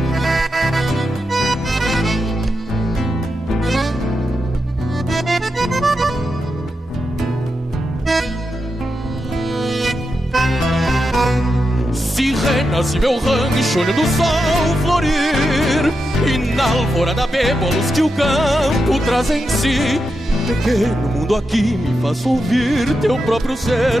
Mundo aqui me faz ouvir teu próprio ser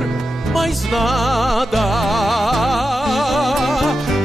Mais nada.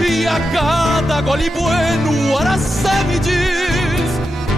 E a cada gole bueno Araçá me diz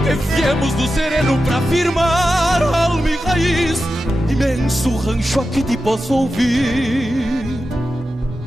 Que viemos do sereno pra firmar alma e raiz Imenso rancho aqui te posso ouvir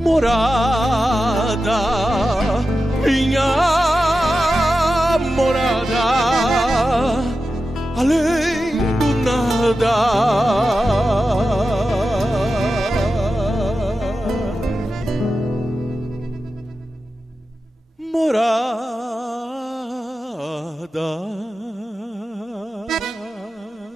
morada, minha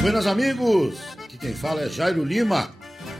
Buenas amigos, aqui quem fala é Jairo Lima.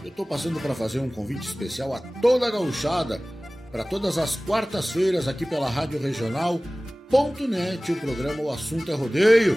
Eu tô passando para fazer um convite especial a toda a gauchada para todas as quartas-feiras aqui pela Rádio Regional.net, o programa O Assunto é Rodeio.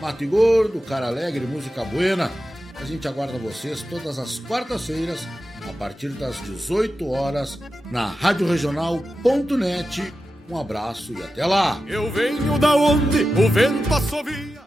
Mate Gordo, Cara Alegre, Música Buena. A gente aguarda vocês todas as quartas-feiras, a partir das 18 horas, na Rádio Regional.net. Um abraço e até lá! Eu venho da onde o vento assovia.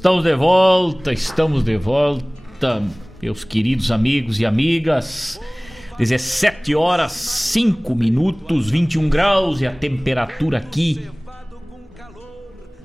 Estamos de volta, estamos de volta, meus queridos amigos e amigas. 17 horas 5 minutos, 21 graus e a temperatura aqui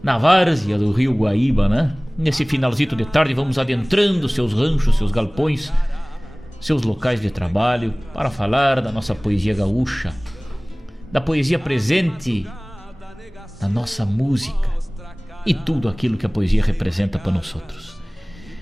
na várzea do Rio Guaíba, né? Nesse finalzinho de tarde vamos adentrando seus ranchos, seus galpões, seus locais de trabalho para falar da nossa poesia gaúcha, da poesia presente na nossa música e tudo aquilo que a poesia representa para nós outros.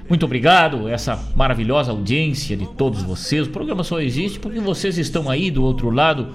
Muito obrigado, essa maravilhosa audiência de todos vocês. O programa só existe porque vocês estão aí do outro lado,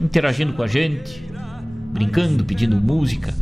interagindo com a gente, brincando, pedindo música,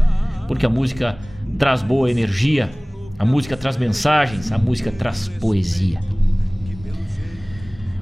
porque a música traz boa energia, a música traz mensagens, a música traz poesia.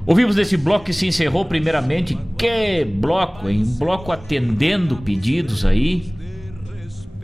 Ouvimos desse bloco que se encerrou primeiramente. Que bloco, hein? Um bloco atendendo pedidos aí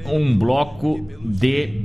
um bloco de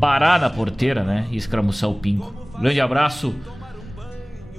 parar na porteira, né? E escramuçar o pingo. Grande abraço,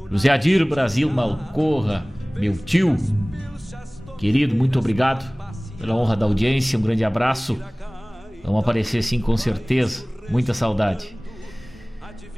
José Adir Brasil Malcorra, meu tio, querido, muito obrigado pela honra da audiência. Um grande abraço. Vão aparecer sim, com certeza. Muita saudade.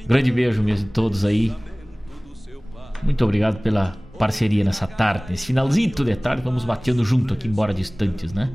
Grande beijo mesmo a todos aí. Muito obrigado pela parceria nessa tarde, nesse finalzinho de tarde. Vamos batendo junto aqui, embora distantes, né?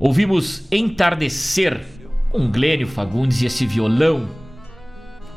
Ouvimos Entardecer com Glênio Fagundes e esse violão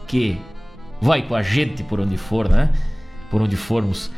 que vai com a gente por onde for, né? Por onde formos.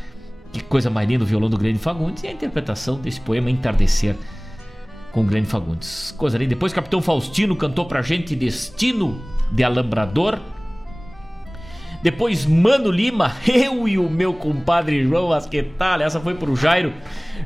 Que coisa mais linda o violão do Glênio Fagundes e a interpretação desse poema Entardecer com Glênio Fagundes. Coisa linda. Depois Capitão Faustino cantou pra gente Destino de Alambrador depois Mano Lima, eu e o meu compadre João Asquetal. Essa foi pro Jairo.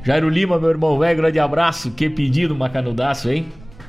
Jairo Lima, meu irmão velho, grande abraço. Que pedido, macanudaço, hein?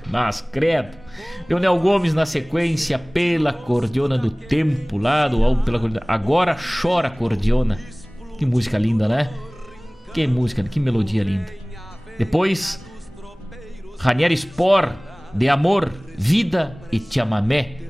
Mas credo. Leonel Gomes na sequência pela cordiona do tempo lá do álbum pela cordiona. Agora chora cordiona. Que música linda, né? Que música, que melodia linda. Depois Ranieri Spor de Amor, Vida e Tiamamé.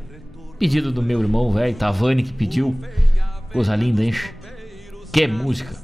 Pedido do meu irmão, velho, Tavani, que pediu. Coisa linda, hein? Que música.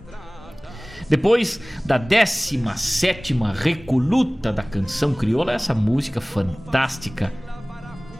Depois da 17 recoluta da canção crioula, essa música fantástica,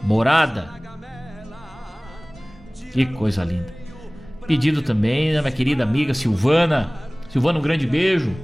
Morada. Que coisa linda. Pedido também da minha querida amiga Silvana. Silvana, um grande beijo.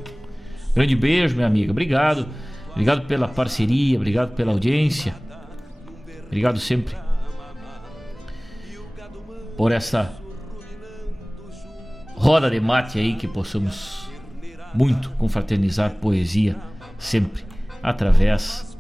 Grande beijo, minha amiga. Obrigado. Obrigado pela parceria, obrigado pela audiência. Obrigado sempre por essa roda de mate aí que possamos muito confraternizar poesia sempre através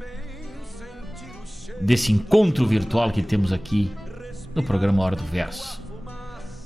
desse encontro virtual que temos aqui no programa Hora do Verso.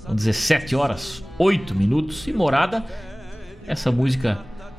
São 17 horas, 8 minutos e morada. Essa música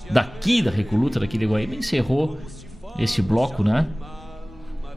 daqui da Recoluta, daqui de Guaíba, encerrou esse bloco, né?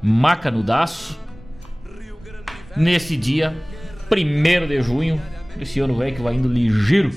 Maca no Daço. Nesse dia, 1 de junho, esse ano velho que vai indo ligeiro.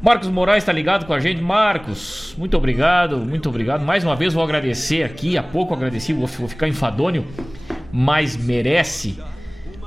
Marcos Moraes está ligado com a gente. Marcos, muito obrigado, muito obrigado. Mais uma vez vou agradecer aqui. Há pouco agradeci, vou, vou ficar enfadônio, mas merece.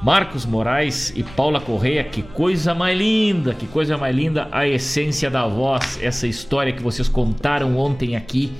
Marcos Moraes e Paula Correia, que coisa mais linda, que coisa mais linda a essência da voz, essa história que vocês contaram ontem aqui.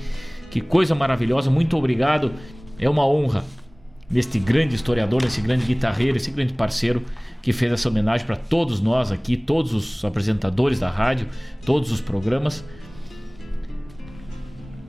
Que coisa maravilhosa, muito obrigado. É uma honra neste grande historiador, nesse grande guitarreiro, esse grande parceiro que fez essa homenagem para todos nós aqui, todos os apresentadores da rádio, todos os programas.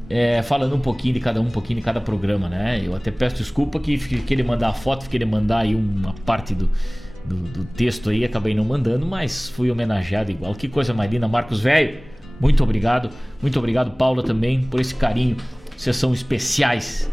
É, falando um pouquinho de cada um, um pouquinho de cada programa, né? Eu até peço desculpa que, que ele mandar a foto, que ele mandar aí uma parte do, do, do, texto aí, acabei não mandando, mas fui homenageado igual. Que coisa mais linda, Marcos Velho. Muito obrigado, muito obrigado, Paula, também, por esse carinho. Vocês são especiais.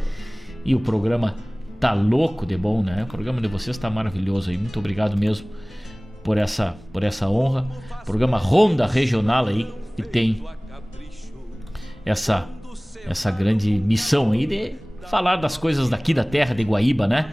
E o programa tá louco de bom, né? O programa de vocês tá maravilhoso aí. Muito obrigado mesmo por essa, por essa honra. Programa Ronda Regional aí que tem essa essa grande missão aí de falar das coisas daqui da terra de Guaíba, né?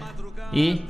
E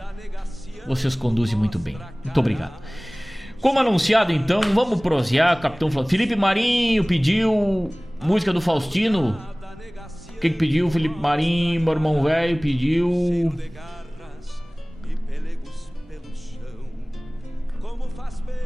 vocês conduzem muito bem. Muito obrigado. Como anunciado então, vamos prosear, Capitão Felipe Marinho pediu música do Faustino quem que pediu? Felipe Marinho, meu irmão velho, pediu.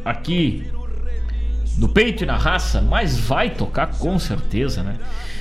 Aqui, no peito e na raça, mas vai tocar com certeza, né?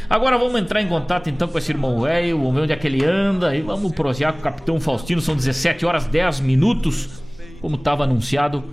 Agora vamos entrar em contato então com esse irmão velho, vamos ver onde é que ele anda e vamos prosear com o Capitão Faustino. São 17 horas 10 minutos, como estava anunciado,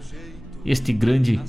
este grande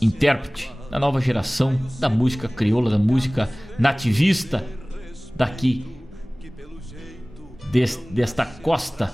intérprete da nova geração da música crioula, da música nativista daqui desta costa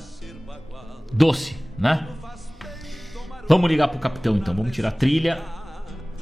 doce, né? Vamos ligar pro capitão então, vamos tirar a trilha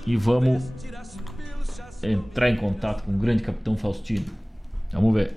e vamos entrar em contato com o grande capitão Faustino. Vamos ver.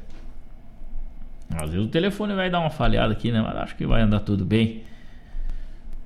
Às vezes o telefone vai dar uma falhada aqui, né? Mas acho que vai andar tudo bem.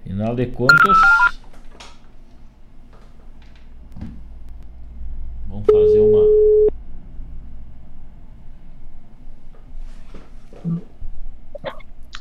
Final de contas. Vamos fazer uma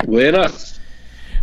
Buenas.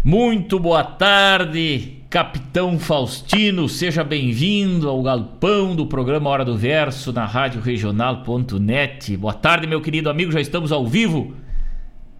Muito boa tarde, Capitão Faustino. Seja bem-vindo ao galpão do programa Hora do Verso na Rádio Regional.net. Boa tarde, meu querido amigo. Já estamos ao vivo.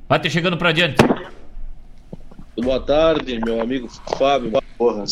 Vai ter chegando para diante. Boa tarde, meu amigo Fábio. Porra,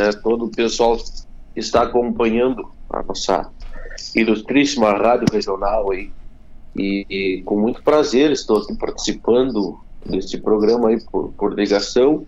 é, todo o pessoal que está acompanhando a nossa ilustríssima Rádio Regional aí. E, e com muito prazer estou aqui participando desse programa aí por, por ligação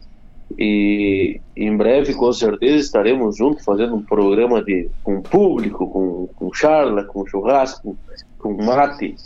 e em breve com certeza estaremos juntos fazendo um programa de com público, com, com charla, com churrasco, com mate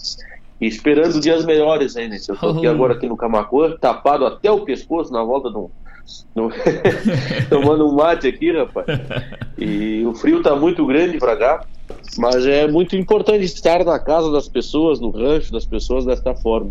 e esperando dias melhores ainda. Eu estou aqui agora aqui no Camacuã, tapado até o pescoço na volta de um, tomando um mate aqui, rapaz. E o frio está muito grande para cá, mas é muito importante estar na casa das pessoas, no rancho das pessoas desta forma.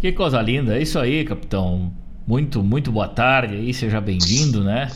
Que coisa linda, é isso aí, capitão. Muito, muito boa tarde aí, seja bem-vindo, né?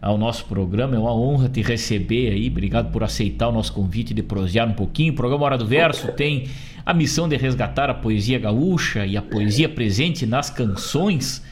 Ao nosso programa, é uma honra te receber aí. Obrigado por aceitar o nosso convite de prosear um pouquinho. O programa Hora do Verso tem a missão de resgatar a poesia gaúcha e a poesia presente nas canções,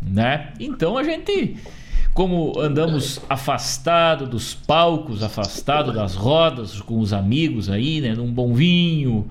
né? Então a gente, como andamos afastado dos palcos, afastado das rodas com os amigos aí, né? Num bom vinho,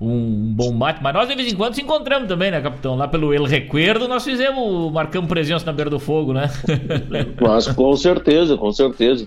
um bom mate. Mas nós de vez em quando se encontramos também, né, capitão? Lá pelo El Recuerdo nós fizemos, marcamos presença na beira do fogo, né? Mas com certeza, com certeza.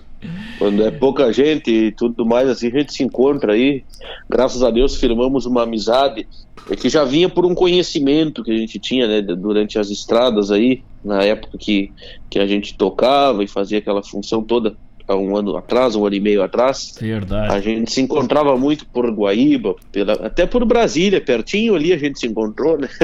Quando é pouca gente e tudo mais, assim, a gente se encontra aí. Graças a Deus firmamos uma amizade é que já vinha por um conhecimento que a gente tinha, né, durante as estradas aí, na época que, que a gente tocava e fazia aquela função toda há um ano atrás, um ano e meio atrás. Verdade. A gente se encontrava muito por Guaíba, pela, até por Brasília, pertinho ali a gente se encontrou, né?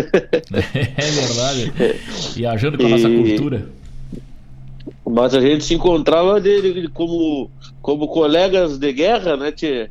É verdade. Viajando com a nossa cultura. Mas a gente se encontrava dele como, como colegas de guerra, né, tchê?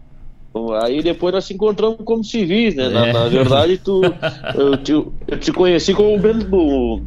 Aí depois nós se encontramos como civis, né? Na, É. na verdade, tu, eu, te, eu te conheci como Bento do.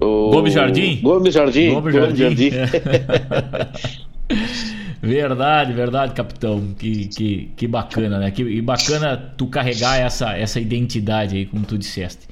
o- Gomes Jardim? Gomes Jardim. Gomes Jardim. Verdade, verdade, capitão. Que, que, que bacana, né? Que bacana tu carregar essa, essa identidade aí, como tu disseste.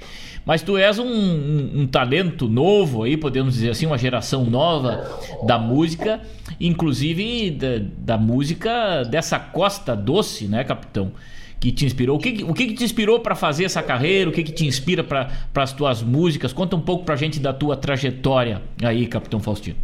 Mas tu és um, um- um talento novo aí, podemos dizer assim, uma geração nova da música, inclusive da, da música dessa costa doce, né, capitão? Que te inspirou. O que, o que, te inspirou para fazer essa carreira? O que, que te inspira para as tuas músicas? Conta um pouco pra gente da tua trajetória aí, capitão Faustino.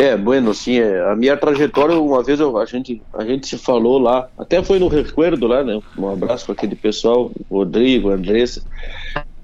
É, bueno, sim, é, a minha trajetória, uma vez eu- a, gente, a gente se falou lá, até foi no Recuerdo lá, né? Um abraço para aquele pessoal, Rodrigo, Andressa.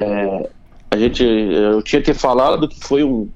É, a gente, eu tinha que falar do que foi um,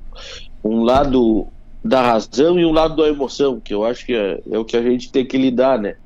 um lado da razão e um lado da emoção, que eu acho que é, é o que a gente tem que lidar, né?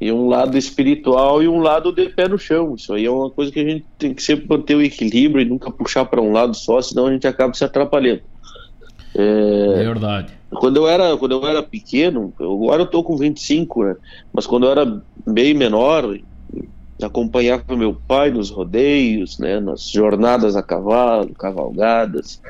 E um lado espiritual e um lado de pé no chão. Isso aí é uma coisa que a gente tem que sempre manter o equilíbrio e nunca puxar para um lado só, senão a gente acaba se atrapalhando. É, Verdade. Quando eu era quando eu era pequeno, agora eu tô com 25, né? Mas quando eu era bem menor, acompanhava meu pai nos rodeios, né, nas jornadas a cavalo, cavalgadas,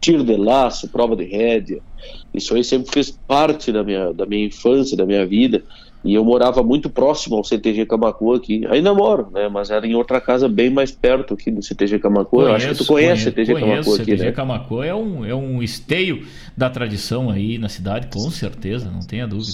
tiro de laço, prova de rédea. Isso aí sempre fez parte da minha da minha infância, da minha vida. E eu morava muito próximo ao CTG Camacuã aqui. Ainda moro, né? Mas era em outra casa bem mais perto aqui do CTG Camacuã. Eu acho que tu conhece o CTG conheço, Camacuã aqui, CTG né? Camacuã é um, é um esteio da tradição aí na cidade, com certeza, não tenha dúvida.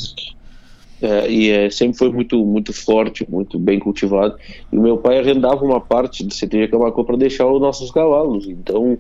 É, e é, sempre foi muito muito forte, muito bem cultivado. E o meu pai arrendava uma parte do CTG Camacuã para deixar os nossos cavalos. Então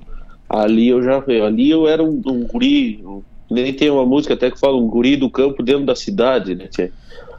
ali eu já ali eu era um, um guri, um- nem tem uma música até que fala um guri do campo dentro da cidade, né?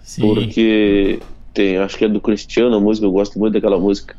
Tchê? Porque tem, acho que é do Cristiano a música, eu gosto muito daquela música.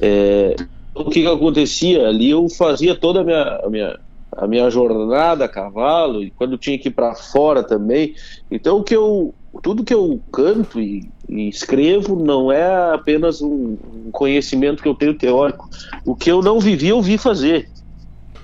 É, o que, que acontecia ali? Eu fazia toda a minha, a minha, a minha jornada a cavalo e quando tinha que ir para fora também. Então o que eu tudo que eu canto e, e escrevo não é apenas um, um conhecimento que eu tenho teórico. O que eu não vivi, eu vi fazer.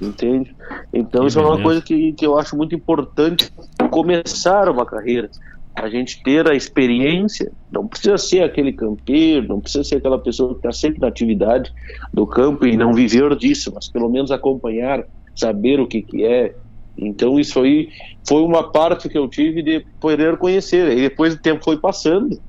Entende? Então Que isso é uma beleza. coisa que, que eu acho muito importante começar uma carreira. A gente ter a experiência, não precisa ser aquele campeiro, não precisa ser aquela pessoa que está sempre na atividade do campo e não viver disso, mas pelo menos acompanhar, saber o que, que é. Então isso aí foi uma parte que eu tive de poder conhecer. E depois o tempo foi passando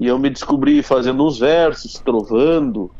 e eu me descobri fazendo uns versos, trovando,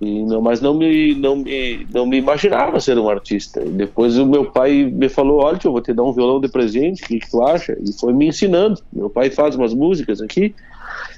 e não, mas não me, não, me, não me imaginava ser um artista. E depois o meu pai me falou: Olha, eu vou te dar um violão de presente, o que, que tu acha? E foi me ensinando. Meu pai faz umas músicas aqui,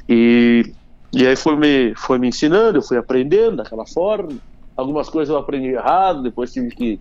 e, e aí foi me, foi me ensinando, eu fui aprendendo daquela forma. Algumas coisas eu aprendi errado, depois tive que,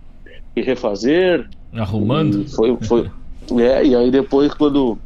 que refazer. Arrumando? E foi, foi, é, e aí depois, quando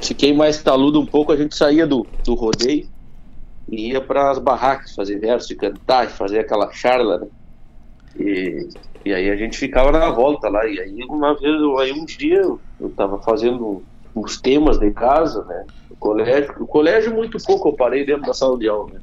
fiquei mais taludo um pouco, a gente saía do, do rodeio e ia para as barracas fazer verso e cantar fazer aquela charla, né? E, e aí a gente ficava na volta lá. E aí uma vez, aí um dia eu, eu tava fazendo uns temas de casa, né? No colégio. O colégio muito pouco eu parei dentro da sala de aula, né?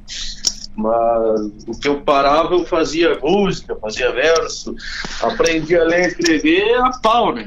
Mas o que eu parava, eu fazia música, fazia verso, aprendi a ler e escrever a pau, né?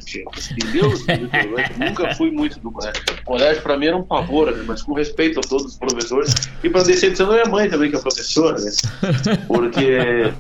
Entendeu? Eu nunca fui muito do colégio. O colégio pra mim era um pavor, né? mas com respeito a todos os professores e pra decepção da minha mãe também, que é professora, né? Porque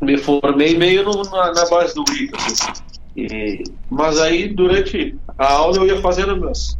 me formei meio no- na, na base do grito. assim. E- mas aí, durante a aula, eu ia fazendo meus,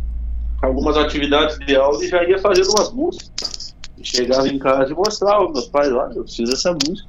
algumas atividades de aula e já ia fazendo umas músicas. Chegava em casa e mostrava aos meus pais, olha, eu fiz essa música.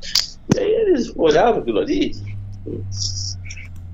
E aí eles olhavam aquilo ali.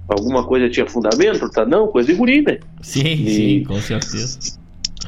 Alguma coisa tinha fundamento, tá? Não, coisa de guri, né? Sim, E- sim, com certeza.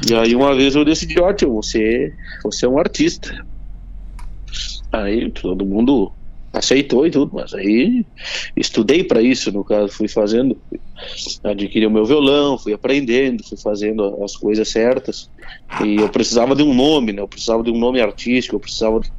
E aí uma vez eu decidi, ó, tio, você, você é um artista. Aí todo mundo aceitou e tudo, mas aí estudei para isso, no caso, fui fazendo, adquiri o meu violão, fui aprendendo, fui fazendo as coisas certas. E eu precisava de um nome, né? Eu precisava de um nome artístico, eu precisava de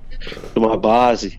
uma base.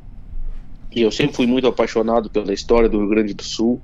E eu sempre fui muito apaixonado pela história do Rio Grande do Sul.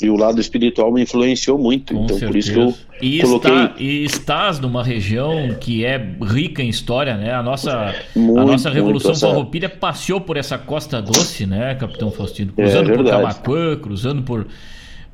E o lado espiritual me influenciou muito. Com então por isso que eu certeza. E, coloquei está, e estás numa região que é rica em história, né? A nossa, Muito, a nossa Revolução essa- Farroupilha passeou por essa costa doce, né, Capitão Faustino? É, Cruzando por verdade. Camacuã, cruzando por,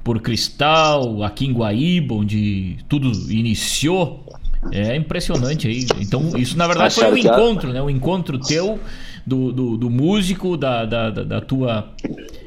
por Cristal, aqui em Guaíba, onde tudo iniciou. É impressionante aí. Então, isso na verdade foi um encontro, né? Um encontro teu, do, do, do músico, da, da- da tua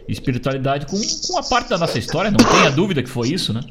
espiritualidade com, com a parte da nossa história, não tenha dúvida que foi isso, né?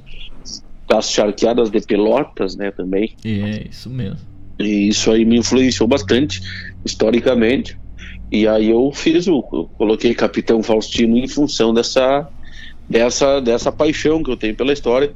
As charqueadas de Pelotas, né, também. É, isso mesmo. E isso aí me influenciou bastante, historicamente. E aí eu fiz o. eu coloquei Capitão Faustino em função dessa, dessa, dessa paixão que eu tenho pela história.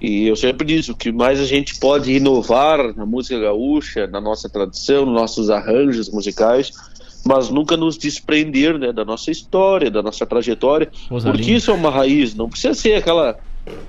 E eu sempre disse: o que mais a gente pode inovar na música gaúcha, na nossa tradição, nos nossos arranjos musicais, mas nunca nos desprender né, da nossa história, da nossa trajetória, Coisa porque isso é uma raiz, não precisa ser aquela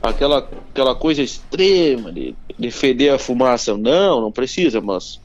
aquela aquela coisa extrema de, de feder a fumaça, não, não precisa, mas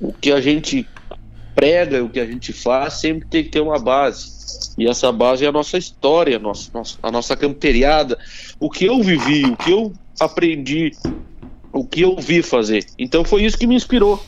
o que a gente prega, o que a gente faz, sempre tem que ter uma base. E essa base é a nossa história, a nossa, nossa- a nossa camperiada, o que eu vivi, o que eu aprendi, o que eu vi fazer. Então foi isso que me inspirou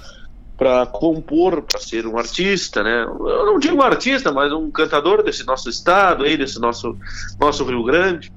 para compor, para ser um artista, né? Eu não digo um artista, mas um cantador desse nosso estado, aí, desse nosso nosso Rio Grande,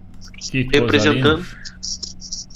representando. linda.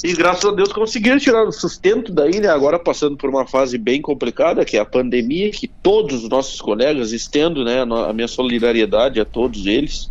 E graças a Deus conseguiram tirar o sustento daí, né? Agora passando por uma fase bem complicada, que é a pandemia, que todos os nossos colegas estendo, né, a minha solidariedade a todos eles.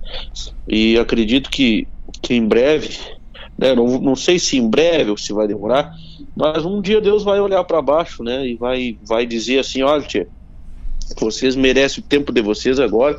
E acredito que, que em breve, né, não, não sei se em breve ou se vai demorar, mas um dia Deus vai olhar para baixo, né, e vai, vai dizer assim: olha, tia, vocês merecem o tempo de vocês agora,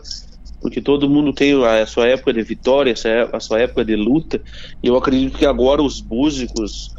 porque todo mundo tem a sua época de vitória, é- a sua época de luta, e eu acredito que agora os músicos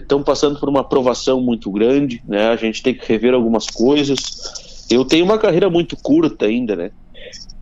estão passando por uma aprovação muito grande, né? A gente tem que rever algumas coisas. Eu tenho uma carreira muito curta ainda, né?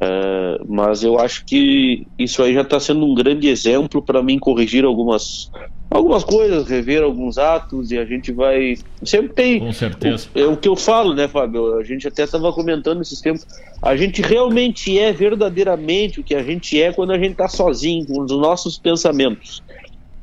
É, mas eu acho que isso aí já está sendo um grande exemplo para mim corrigir algumas algumas coisas, rever alguns atos e a gente vai sempre tem Com certeza. é o que eu falo, né, Fábio? A gente até estava comentando esses tempos. A gente realmente é verdadeiramente o que a gente é quando a gente está sozinho, com os nossos pensamentos.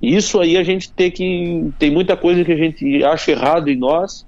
Isso aí a gente tem que. Tem muita coisa que a gente acha errado em nós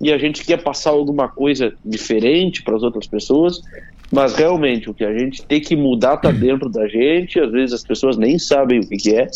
e a gente quer passar alguma coisa diferente para as outras pessoas. Mas realmente o que a gente tem que mudar está dentro da gente. Às vezes as pessoas nem sabem o que, que é.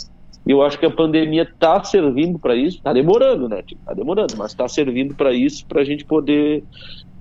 E eu acho que a pandemia está servindo para isso. Está demorando, né? Está demorando, mas está servindo para isso, para a gente poder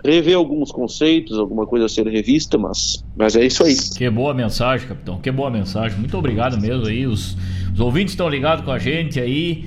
rever alguns conceitos, alguma coisa a ser revista, mas, mas é isso aí. Que boa mensagem, capitão. Que boa mensagem. Muito obrigado mesmo aí. Os, os ouvintes estão ligados com a gente aí.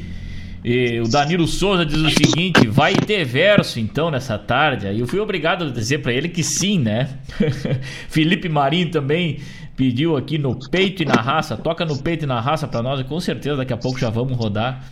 E o Danilo Souza diz o seguinte: vai ter verso então nessa tarde. Aí eu fui obrigado a dizer para ele que sim, né? Felipe Marinho também pediu aqui no peito e na raça. Toca no peito e na raça para nós e com certeza daqui a pouco já vamos rodar.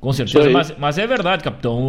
Com certeza, mas, mas é verdade, capitão.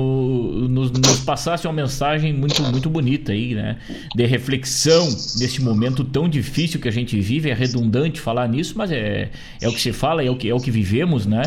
Nos, nos passasse uma mensagem muito, muito bonita aí, né? De reflexão nesse momento tão difícil que a gente vive. É redundante falar nisso, mas é, é o que se fala, é o que, é o que vivemos, né?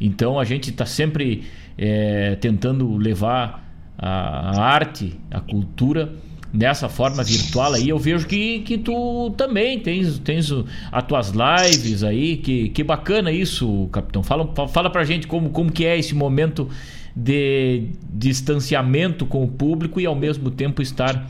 Então a gente está sempre é, tentando levar a, a arte, a cultura nessa forma virtual aí. Eu vejo que, que tu também tens, tens as tuas lives aí. Que, que bacana isso, capitão. Fala, fa- fala pra gente como, como que é esse momento de distanciamento com o público e ao mesmo tempo estar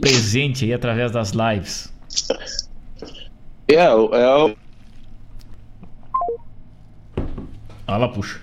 presente aí através das lives. É, é o- lá, puxa.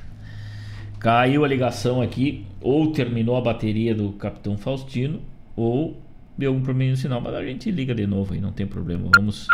Caiu a ligação aqui, ou terminou a bateria do Capitão Faustino, ou deu algum problema no sinal, mas a gente liga de novo aí, não tem problema. Vamos.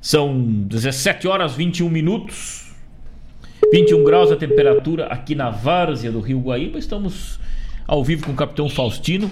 São 17 horas 21 minutos. 21 graus a temperatura aqui na várzea do Rio Guaíba. Estamos ao vivo com o Capitão Faustino,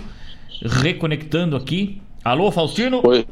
reconectando aqui. Alô, Faustino? Oi.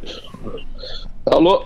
Alô?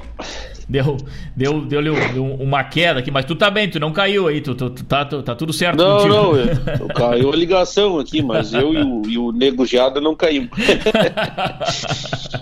Deu, deu, deu, deu uma queda aqui, mas tu tá bem, tu não caiu aí, tu, tu, tu tá, tu- tá tudo certo Não, contigo. não, eu- caiu a ligação aqui, mas eu e o, e o Nego Geada não caímos.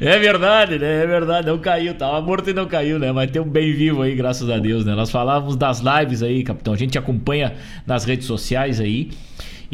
É verdade, né? É verdade, não caiu, tava morto e não caiu, né? Mas tem um bem vivo aí, graças a Deus, né? Nós falávamos das lives aí, capitão. A gente acompanha nas redes sociais aí.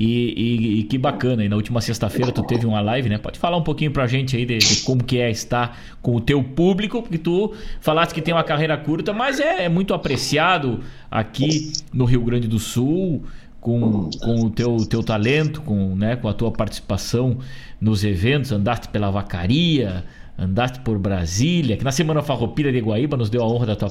E, e- e que bacana, e na última sexta-feira tu teve uma live, né? Pode falar um pouquinho pra gente aí de, de como que é estar com o teu público, porque tu falaste que tem uma carreira curta, mas é, é muito apreciado aqui no Rio Grande do Sul, com, com o teu, teu talento, com, né, com a tua participação nos eventos, andaste pela vacaria, andaste por Brasília, que na Semana Farroupilha de Guaíba nos deu a honra da tua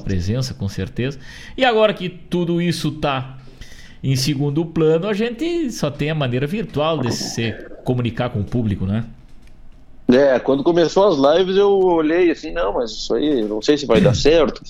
presença, com certeza. E agora que tudo isso tá em segundo plano, a gente só tem a maneira virtual de se comunicar com o público, né? É, quando começou as lives eu olhei assim, não, mas isso aí, não sei se vai dar certo,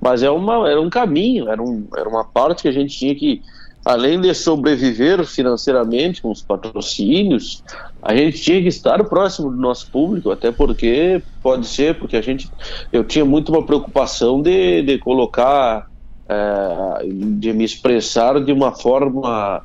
mas é uma, era um caminho, era, um, era uma parte que a gente tinha que, além de sobreviver financeiramente com os patrocínios, a gente tinha que estar próximo do nosso público, até porque, pode ser, porque a gente, eu tinha muito uma preocupação de, de colocar, é, de me expressar de uma forma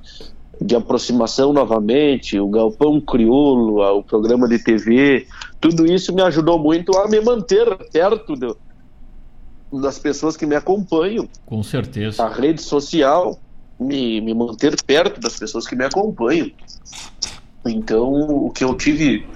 de aproximação novamente, o Galpão Crioulo, o programa de TV, tudo isso me ajudou muito a me manter perto do, das pessoas que me acompanham. Com certeza. A rede social me, me manter perto das pessoas que me acompanham. Então, o que eu tive,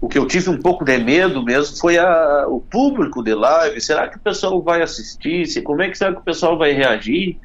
o que eu tive um pouco de medo mesmo foi a, o público de live. Será que o pessoal vai assistir? Como é que será que o pessoal vai reagir?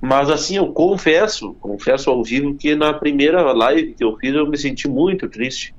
Mas assim, eu confesso, confesso ao vivo que na primeira live que eu fiz eu me senti muito triste.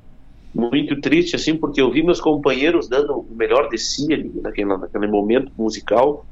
Muito triste, assim, porque eu vi meus companheiros dando o melhor de si ali, naquele, naquele momento musical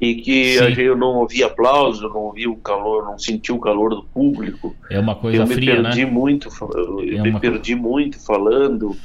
e que Sim. eu não ouvi aplausos, eu não ouvi o calor, não senti o calor do público. É uma coisa eu fria, me perdi né? muito, eu É me perdi muito falando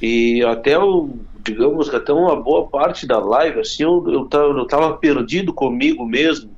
e até o digamos até uma boa parte da live assim eu, eu, tava, eu tava perdido comigo mesmo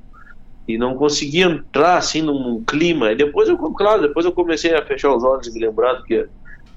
e não conseguia entrar assim num, clima. E depois eu, claro, depois eu comecei a fechar os olhos e me lembrar do que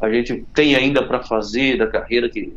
a gente tem ainda para fazer da carreira que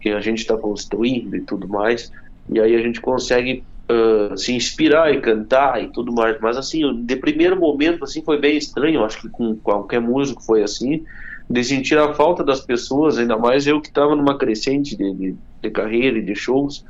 que a gente está construindo e tudo mais. E aí a gente consegue ah, se inspirar e cantar e tudo mais. Mas assim, de primeiro momento assim foi bem estranho. Acho que com qualquer músico foi assim, de sentir a falta das pessoas, ainda mais eu que estava numa crescente de, de, de carreira e de shows.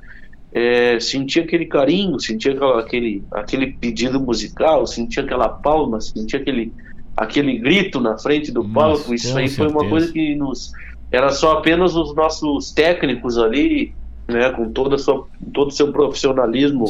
É, sentia aquele carinho, sentia aquela- aquele, aquele pedido musical, sentia aquela palma, sentia aquele, aquele grito na frente do palco. Isso aí foi uma certeza. coisa que nos era só apenas os nossos técnicos ali, né, com toda sua, todo o seu profissionalismo,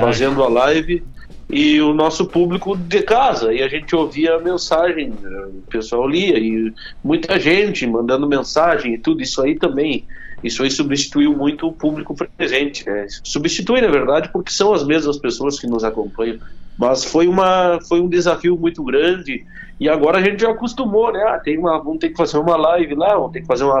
fazendo a live e o nosso público de casa e a gente ouvia a mensagem, né, o pessoal lia e muita gente mandando mensagem e tudo isso aí também. Isso aí substituiu muito o público presente, né? Substitui na verdade porque são as mesmas pessoas que nos acompanham. Mas foi uma foi um desafio muito grande e agora a gente já acostumou, né? Ah, tem uma, vamos ter que fazer uma live lá, vamos ter que fazer uma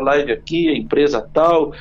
live aqui, a empresa tal.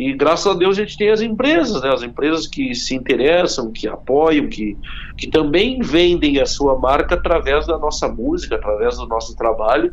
E graças a Deus a gente tem as empresas, né? As empresas que se interessam, que apoiam, que, que também vendem a sua marca através da nossa música, através do nosso trabalho.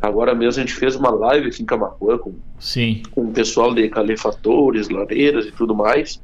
Agora mesmo a gente fez uma live aqui em Camacuã com, Sim. com o pessoal de calefatores, lareiras e tudo mais.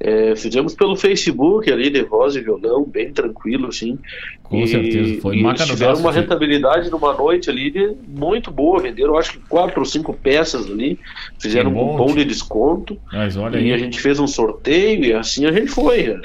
É, fizemos pelo Facebook ali de voz e violão, bem tranquilo assim. Com e, certeza, foi e tiveram uma rentabilidade numa noite ali de- muito boa, venderam acho que quatro ou cinco peças ali, fizeram um cupom de desconto. Mas olha e aí. a gente fez um sorteio e assim a gente foi.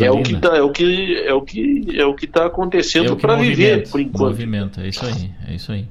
É o que tá, é o que é o que é o que tá acontecendo É para viver por enquanto. Movimenta, é isso aí, é isso aí.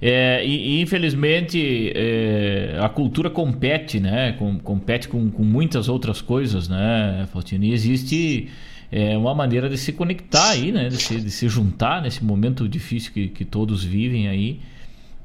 É, e, infelizmente é, a cultura compete, né? Com- compete com, com muitas outras coisas, né, Faustino? E existe é, uma maneira de se conectar aí, né? De se, de se juntar nesse momento difícil que, que todos vivem aí.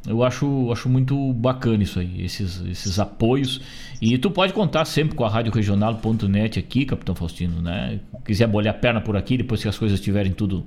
Eu acho, acho muito bacana isso aí, esses, esses apoios. E tu pode contar sempre com a Rádio Regional.net aqui, Capitão Faustino, né? Quiser bolhar a perna por aqui, depois que as coisas estiverem tudo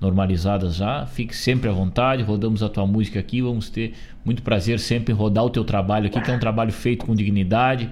normalizadas já, fique sempre à vontade, rodamos a tua música aqui, vamos ter muito prazer sempre em rodar o teu trabalho aqui, que é um trabalho feito com dignidade,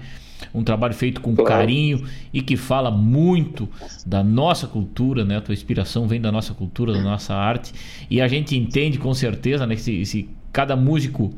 um trabalho feito com carinho e que fala muito da nossa cultura, né? A tua inspiração vem da nossa cultura, da nossa arte e a gente entende com certeza, né? Que se, se cada músico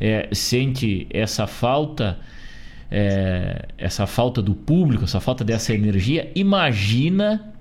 é, sente essa falta, é, essa falta do público, essa falta dessa energia, imagina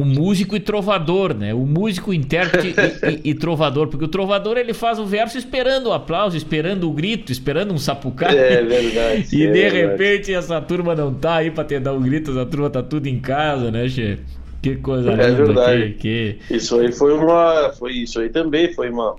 o músico e trovador, né? O músico, intérprete e, e- e trovador, porque o trovador ele faz o verso esperando o aplauso, esperando o grito, esperando um sapucá. É verdade, E é de verdade. repente essa turma não tá aí pra te dar um grito, essa turma tá tudo em casa, né, chefe? Que coisa É linda verdade. que, que... Isso aí foi uma. Foi isso aí também, foi uma,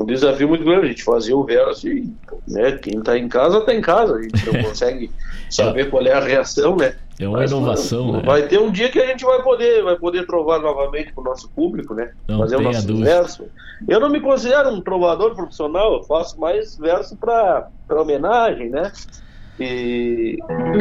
um desafio muito grande. A gente fazia o verso e né, quem tá em casa tá em casa. A gente não consegue saber qual é a reação, né? É uma Mas, inovação, mano, né? Vai ter um dia que a gente vai poder, vai poder trovar novamente pro nosso público, né? Não Fazer o nosso verso. Eu não me considero um trovador profissional, eu faço mais verso para homenagem, né? E,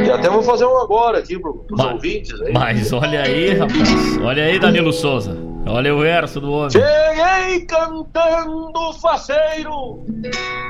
e até vou fazer um agora aqui pros Mas- ouvintes aí. Mas olha aí, rapaz. Olha aí, Danilo Souza. Olha o verso do homem. Cheguei cantando faceiro,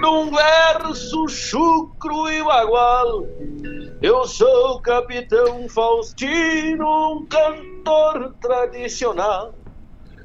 num verso chucro e bagual. Eu sou o capitão Faustino, um cantor tradicional.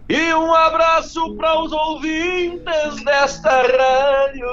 E um abraço para os ouvintes desta rádio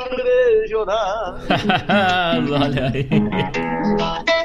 regional. Olha aí.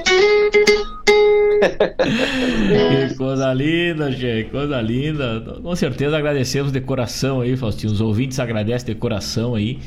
que coisa linda, gente, coisa linda. Com certeza agradecemos de coração aí, Faustino. Os ouvintes agradecem de coração aí.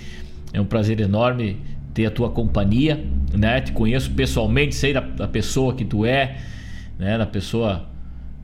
É um prazer enorme ter a tua companhia, né? Te conheço pessoalmente, sei da, da pessoa que tu é, né? Da pessoa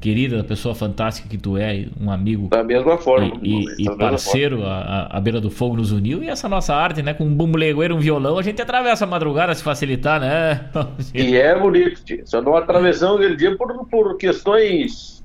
querida, da pessoa fantástica que tu é, um amigo. Da mesma forma. E, e, e parceiro, a, a, Beira do Fogo nos uniu. E essa nossa arte, né? Com um bumbulegueiro, um violão, a gente atravessa a madrugada se facilitar, né? E é bonito, tio. Só não atravessamos aquele dia por, por questões.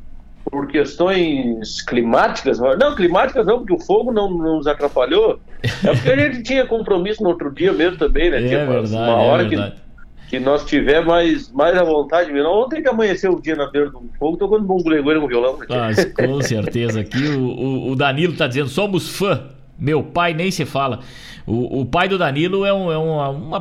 Por questões climáticas, não, climáticas não, porque o fogo não, não nos atrapalhou. É porque a gente tinha compromisso no outro dia mesmo também, né? É verdade, uma hora é verdade. que que nós tiver mais, mais à vontade. Não ontem que amanheceu o dia na beira do fogo, tocando bom bulegueiro com violão. Né? Mas, com certeza. Aqui o, o, o Danilo está dizendo: somos fã. Meu pai nem se fala. O, o pai do Danilo é, um, é uma, uma,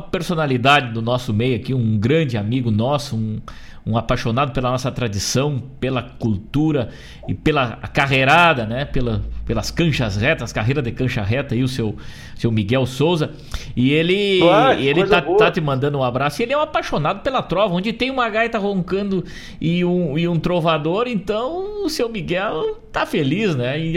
personalidade do nosso meio aqui, um grande amigo nosso, um, um apaixonado pela nossa tradição, pela cultura e pela carreirada, né? Pela, pelas canchas retas, carreira de cancha reta aí, o seu, seu Miguel Souza. E ele, Ah, ele tá, tá te mandando um abraço. E ele é um apaixonado pela trova, onde tem uma gaita roncando e um, e um trovador, então o seu Miguel tá feliz, né? E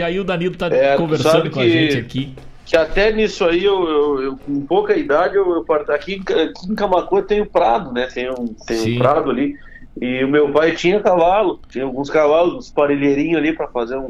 aí o Danilo tá É, conversando com a que- gente aqui. Que até nisso aí, eu, eu- eu, com pouca idade, eu, eu aqui, aqui em Camacuã tem o prado, né? Tem um, tem Sim. um prado ali. E o meu pai tinha cavalo, tinha alguns cavalos, uns parelheirinhos ali para fazer um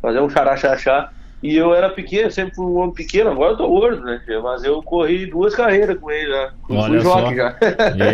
fazer um xaraxaxá. E eu era pequeno, sempre fui um homem pequeno, agora eu tô gordo, né? Mas eu corri duas carreiras com ele já. Eu Olha fui jockey só. já.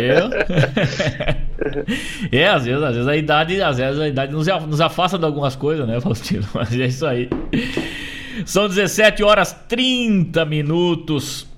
Eu? é, às vezes, às vezes a idade, às vezes a idade nos afasta de algumas coisas, né, Faustino? Mas é isso aí. São 17 horas 30 minutos.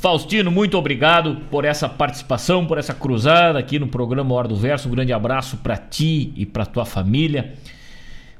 Faustino, muito obrigado por essa participação, por essa cruzada aqui no programa Hora do Verso. Um grande abraço para ti e para tua família.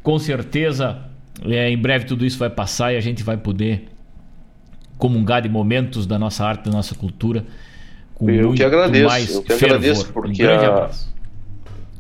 Com certeza, é, em breve tudo isso vai passar e a gente vai poder comungar de momentos da nossa arte, da nossa cultura. Com Eu muito que agradeço, mais eu que fervor. agradeço, um porque grande a- abraço.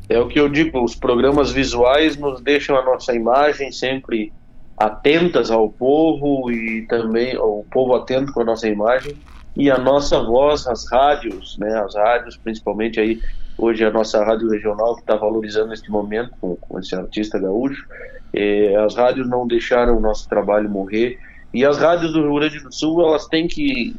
É o que eu digo, os programas visuais nos deixam a nossa imagem sempre atentas ao povo e também o povo atento com a nossa imagem e a nossa voz, as rádios, né, as rádios principalmente aí hoje é a nossa rádio regional que está valorizando neste momento com, com esse artista gaúcho, Eh, as rádios não deixaram o nosso trabalho morrer. E as rádios do Rio Grande do Sul elas têm que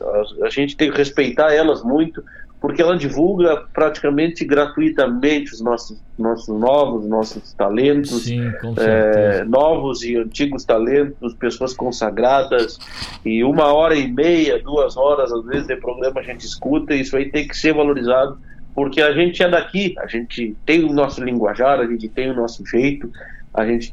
a, a gente tem que respeitar elas muito porque ela divulga praticamente gratuitamente os nossos nossos novos nossos talentos Sim, é, novos e antigos talentos, pessoas consagradas, e uma hora e meia, duas horas, às vezes, de programa a gente escuta, e isso aí tem que ser valorizado, porque a gente é daqui, a gente tem o nosso linguajar, a gente tem o nosso jeito, a gente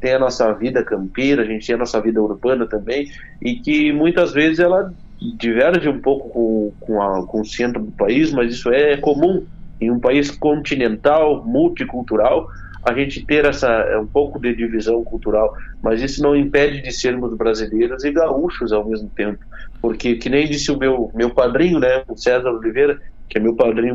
tem a nossa vida campeira, a gente tem a nossa vida urbana também, e que muitas vezes ela diverge um pouco com, com, a- com o centro do país, mas isso é comum. Em um país continental, multicultural, a gente ter essa é, um pouco de divisão cultural, mas isso não impede de sermos brasileiros e gaúchos ao mesmo tempo, porque que nem disse o meu meu padrinho, né, o César Oliveira, que é meu padrinho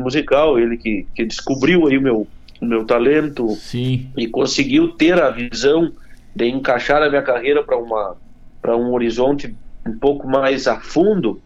musical, ele que, que descobriu aí o meu meu talento Sim. e conseguiu ter a visão de encaixar a minha carreira para uma para um horizonte um pouco mais a fundo.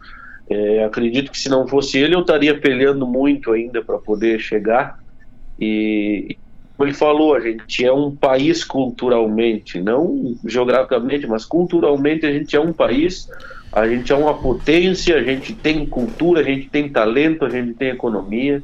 É, acredito que se não fosse ele, eu estaria peleando muito ainda para poder chegar. E, como ele falou, a gente é um país culturalmente, não geograficamente, mas culturalmente a gente é um país, a gente é uma potência, a gente tem cultura, a gente tem talento, a gente tem economia.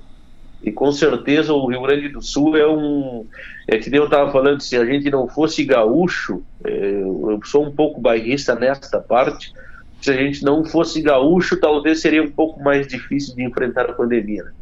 E com certeza o Rio Grande do Sul é um. É que nem eu estava falando, se a gente não fosse gaúcho, é, eu sou um pouco bairrista nesta parte. Se a gente não fosse gaúcho, talvez seria um pouco mais difícil de enfrentar a pandemia. né?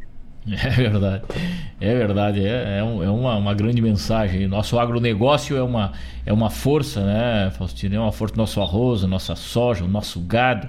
É verdade, é verdade, é, é, um- é uma, uma grande mensagem. Nosso agronegócio é uma, é uma força, né, Faustino? É uma força nosso arroz, nossa soja, o nosso gado,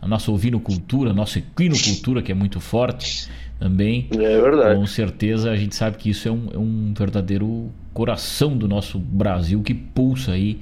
a nossa ovinocultura, a nossa equinocultura, que é muito forte também. É verdade. Com certeza a gente sabe que isso é um, é um verdadeiro coração do nosso Brasil que pulsa aí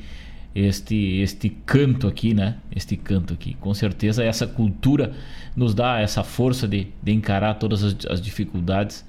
este este canto aqui, né? Este canto aqui. Com certeza essa cultura nos dá essa força de, de encarar todas as, as dificuldades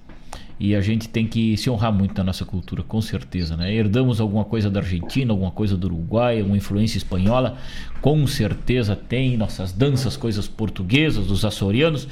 e a gente tem que se honrar muito na nossa cultura, com certeza, né? Herdamos alguma coisa da Argentina, alguma coisa do Uruguai, uma influência espanhola, com certeza tem nossas danças, coisas portuguesas, dos açorianos,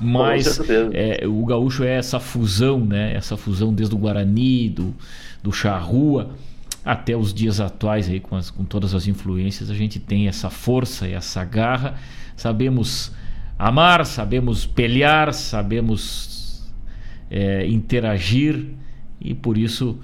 mas é, o gaúcho é essa fusão, né? Essa fusão desde o Guarani, do, do charrua até os dias atuais aí com, as, com todas as influências, a gente tem essa força e essa garra, sabemos amar, sabemos pelear, sabemos é, interagir e por isso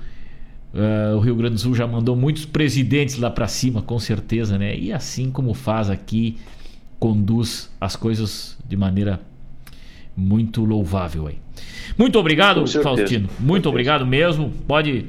uh, o Rio Grande do Sul já mandou muitos presidentes lá para cima, com certeza, né? E assim como faz aqui, conduz as coisas de maneira muito louvável aí. Muito obrigado, Faustino. Muito obrigado mesmo. Pode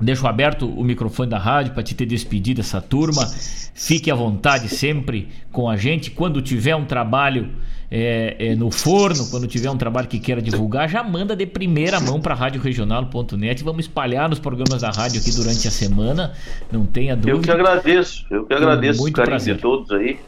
Deixo aberto o microfone da rádio para te ter despedido dessa turma. Fique à vontade sempre com a gente. Quando tiver um trabalho é, é, no forno, quando tiver um trabalho que queira divulgar, já manda de primeira mão para radioregional.net. Vamos espalhar nos programas da rádio aqui durante a semana. Não tenha dúvida. Eu que agradeço. Eu que agradeço o carinho prazer. de todos aí.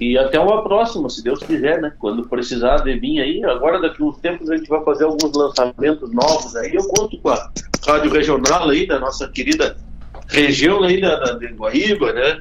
E até uma próxima, se Deus quiser, né? Quando precisar de vir aí, agora daqui uns tempos a gente vai fazer alguns lançamentos novos aí. Eu conto com a rádio regional aí da nossa querida região aí da, da de Guaíba, né?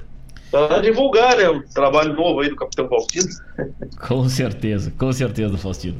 Para divulgar, né? O trabalho novo aí do Capitão Faustino. Com certeza, com certeza, Faustino.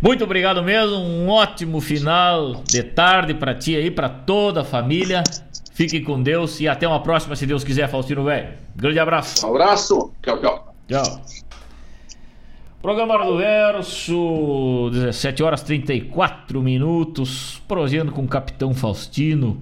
Muito obrigado mesmo. Um ótimo final de tarde para ti aí, para toda a família. Fiquem com Deus e até uma próxima, se Deus quiser, Faustino Velho. Grande abraço. Um abraço. Tchau, tchau. Tchau. Programa do Verso, 17 horas 34 minutos, prosseguindo com o Capitão Faustino,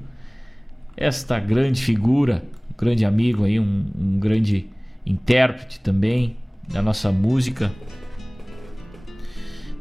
esta grande figura, um grande amigo aí, um, um grande intérprete também da nossa música,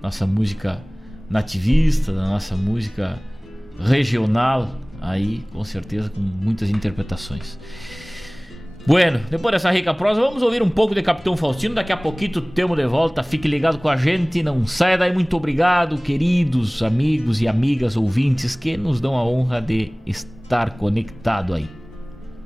nossa música nativista, da nossa música regional, aí com certeza com muitas interpretações. Bueno, depois dessa rica prosa, vamos ouvir um pouco de Capitão Faustino. Daqui a pouquinho temos de volta. Fique ligado com a gente, não saia daí. Muito obrigado, queridos amigos e amigas ouvintes que nos dão a honra de estar conectado aí.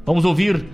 Vamos ouvir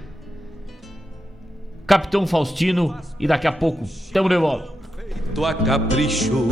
Capitão Faustino e daqui a pouco temos de volta. Feito a capricho,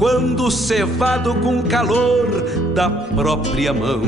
quando cevado com calor da própria mão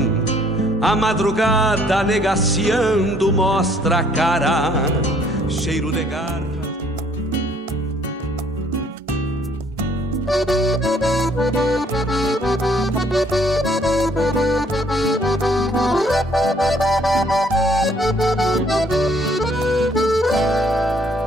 a madrugada negaciando mostra a cara, cheiro de garra.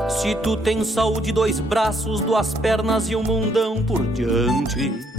Se tu tens saúde, dois braços, duas pernas e um mundão por diante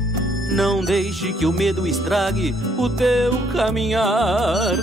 não deixe que o medo estrague o teu caminhar.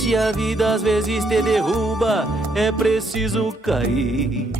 Se a vida às vezes te derruba, é preciso cair.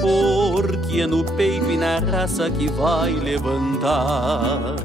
Porque é no peito e na raça que vai levantar.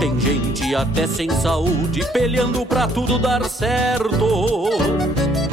Tem gente até sem saúde, peleando pra tudo dar certo.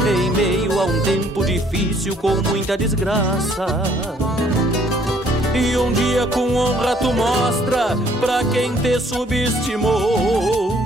Em meio a um tempo difícil com muita desgraça. E um dia com honra tu mostra pra quem te subestimou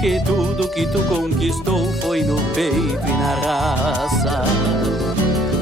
Que tudo que tu conquistou foi no peito e na raça.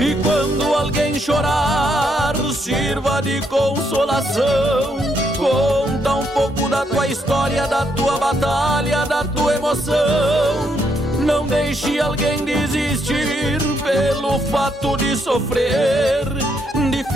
E quando alguém chorar, sirva de consolação. Conta um pouco da tua história, da tua batalha, da tua emoção. Não deixe alguém desistir pelo fato de sofrer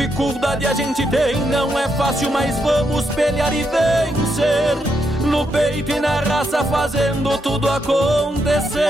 Dificuldade a gente tem, não é fácil, mas vamos pelear e vencer. No peito e na raça, fazendo tudo acontecer.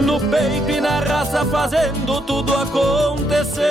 No peito e na raça, fazendo tudo acontecer.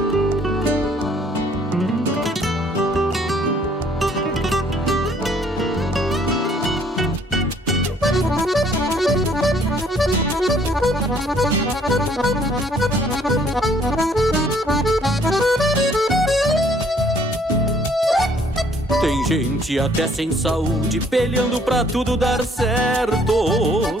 Tem gente até sem saúde peleando pra tudo dar certo.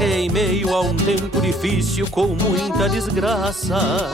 Em meio a um tempo difícil com muita desgraça.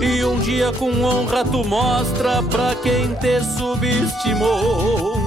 E um dia com honra tu mostra pra quem te subestimou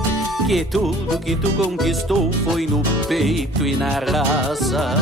que tudo que tu conquistou foi no peito e na raça.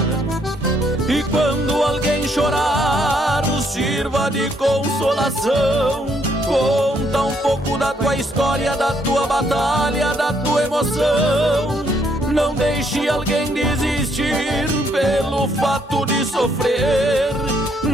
E quando alguém chorar, sirva de consolação. Conta um pouco da tua história, da tua batalha, da tua emoção. Não deixe alguém desistir pelo fato de sofrer.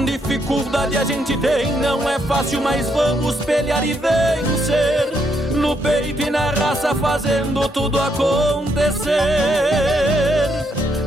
Dificuldade a gente tem, não é fácil, mas vamos pelear e vencer. No peito e na raça, fazendo tudo acontecer.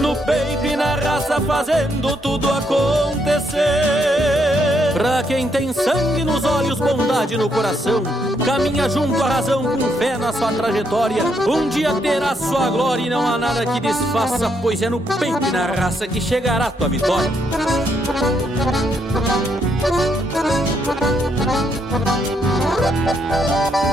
No peito e na raça, fazendo tudo acontecer. Pra quem tem sangue nos olhos, bondade no coração, caminha junto à razão com fé na sua trajetória. Um dia terá sua glória e não há nada que desfaça, pois é no peito e na raça que chegará tua vitória.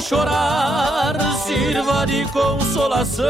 Chorar, sirva de consolação.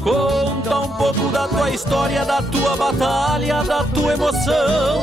Conta um pouco da tua história, da tua batalha, da tua emoção.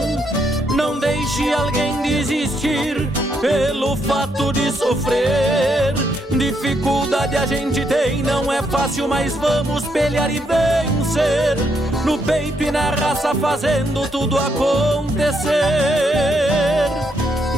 Não deixe alguém desistir pelo fato de sofrer. Dificuldade a gente tem, não é fácil, mas vamos pelear e vencer. No peito e na raça, fazendo tudo acontecer.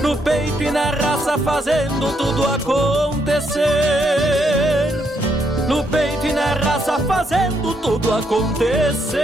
No peito e na raça, fazendo tudo acontecer. No peito e na raça, fazendo tudo acontecer.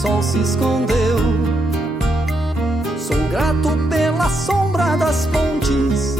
Sol se escondeu. Sou grato pela sombra das pontes,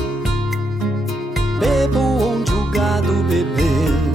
bebo onde o gado bebeu.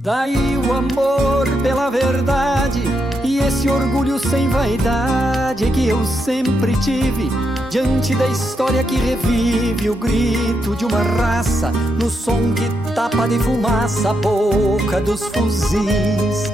Daí o amor pela verdade e esse orgulho sem vaidade que eu sempre tive diante da história que revive o grito de uma raça no som que tapa de fumaça a boca dos fuzis.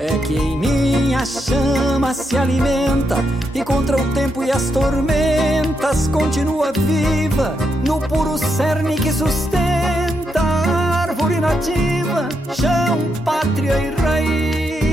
É que em minha chama se alimenta e contra o tempo e as tormentas continua viva no puro cerne que sustenta a árvore nativa, chão, pátria e raiz.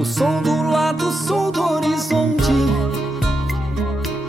Eu sou do lado sul do horizonte,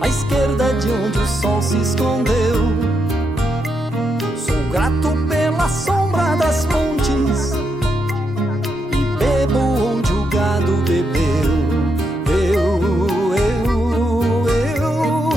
à esquerda de onde o sol se escondeu. Sou grato pela sombra das pontes e bebo onde o gado bebeu. Eu, eu, eu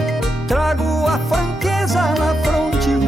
trago a franqueza na fronte,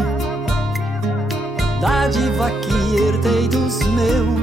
dádiva que herdei dos meus.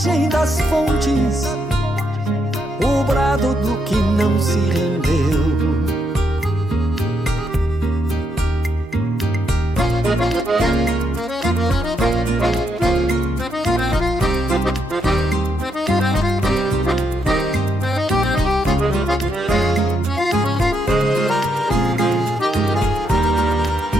Linguagem das fontes o brado do que não se rendeu.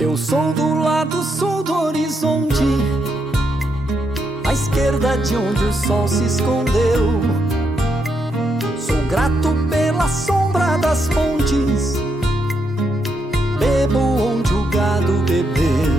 Eu sou do lado sul do horizonte, esquerda de onde o sol se escondeu. Sou grato pela sombra das pontes, bebo onde o gado bebeu.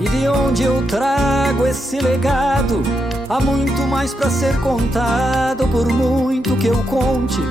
E de onde eu trago esse legado, há muito mais pra ser contado, por muito que eu conte.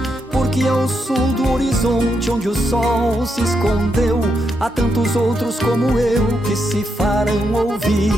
Porque ao sul do horizonte, onde o sol se escondeu, há tantos outros como eu que se farão ouvir.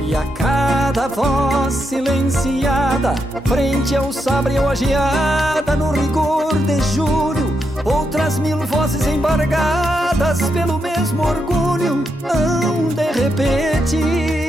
E a cada voz silenciada, frente ao sabre ou a geada, no rigor de julho, outras mil vozes embargadas pelo mesmo orgulho, hão de repetir.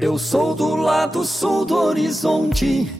Eu sou do lado sul do horizonte,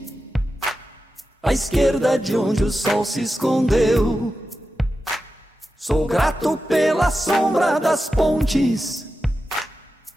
à esquerda de onde o sol se escondeu. Sou grato pela sombra das pontes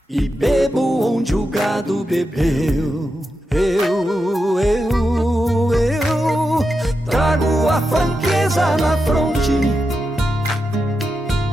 e bebo onde o gado bebeu. Eu, eu, eu trago a franqueza na fronte,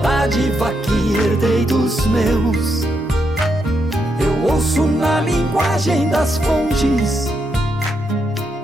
a diva que herdei dos meus. Ouço na linguagem das fontes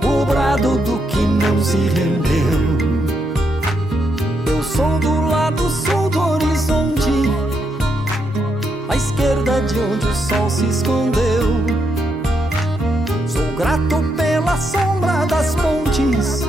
o brado do que não se rendeu. Eu sou do lado sul do horizonte, à esquerda de onde o sol se escondeu. Sou grato pela sombra das pontes,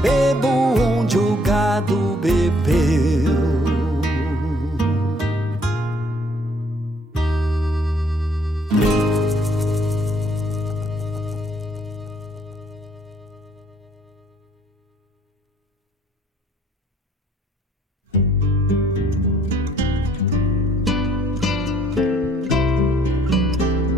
bebo onde o gado bebeu.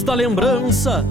Períodos da lembrança,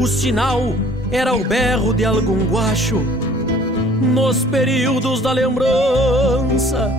o sinal era o berro de algum guacho. Nos períodos da lembrança,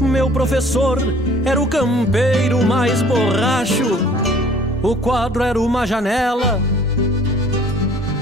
meu professor era o campeiro mais borracho. O quadro era uma janela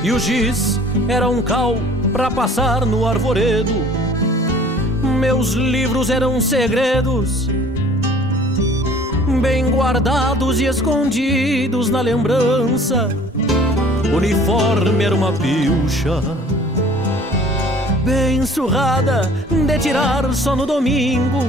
e o giz era um cal para passar no arvoredo. Meus livros eram segredos bem guardados e escondidos na lembrança. Uniforme era uma pilcha, bem surrada de tirar só no domingo.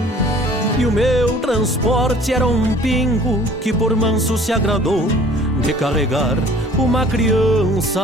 E o meu transporte era um pingo que por manso se agradou de carregar uma criança.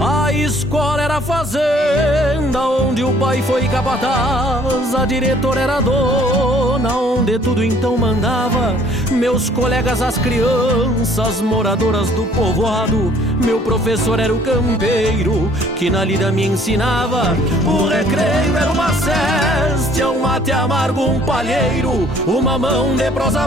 A escola era a fazenda onde o pai foi capataz, a diretora era dona onde tudo então mandava. Meus colegas, as crianças moradoras do povoado, meu professor era o campeiro que na lida me ensinava. O recreio era uma ceste, um mate amargo, um palheiro, uma mão de prosa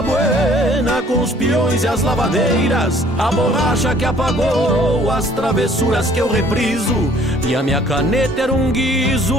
buena com os peões e as lavadeiras, a borracha que apagou as travessuras que eu repriso e a minha caneta era um guizo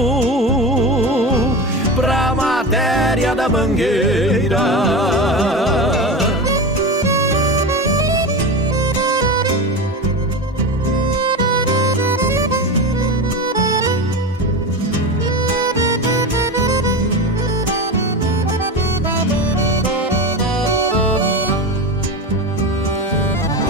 pra matéria da mangueira.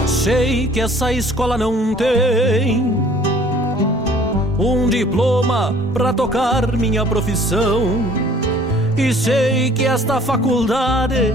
Sei que essa escola não tem um diploma para tocar minha profissão. E sei que esta faculdade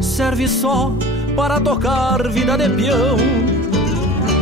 serve só para tocar vida de peão.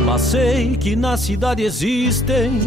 Mas sei que na cidade existem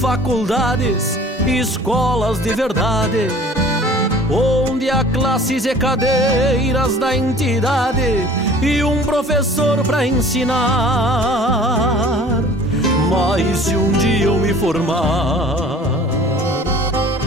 faculdades e escolas de verdade, onde há classes e cadeiras da entidade e um professor para ensinar. Mas se um dia eu me formar,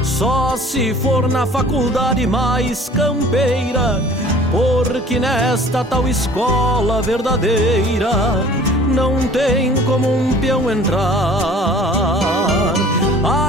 só se for na faculdade mais campeira, porque nesta tal escola verdadeira não tem como um peão entrar.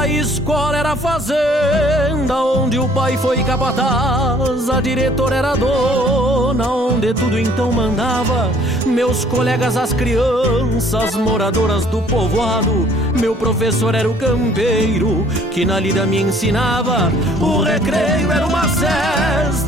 A escola era fazenda onde o pai foi capataz, a diretora era dona onde tudo então mandava. Meus colegas, as crianças moradoras do povoado, meu professor era o campeiro que na lida me ensinava. O recreio era uma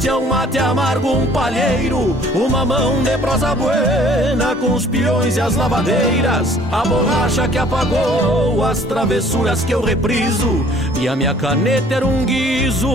ceste, um mate amargo, um palheiro, uma mão de prosa buena com os peões e as lavadeiras, a borracha que apagou as travessuras que eu repriso e a minha caneta era um guizo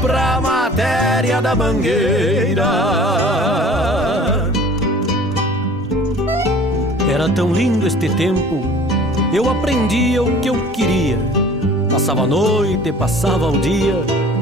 pra matéria da mangueira. Era tão lindo este tempo, eu aprendia o que eu queria. Passava a noite, passava o dia,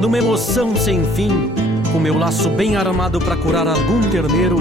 numa emoção sem fim, com meu laço bem armado para curar algum terneiro,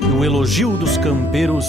e elogio dos campeiros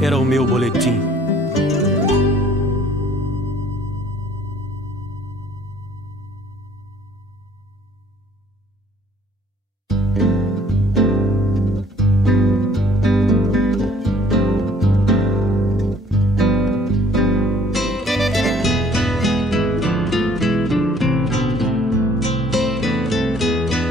era o meu boletim.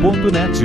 Regional.net.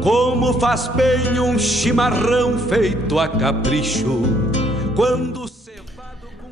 Como faz bem um chimarrão feito a capricho quando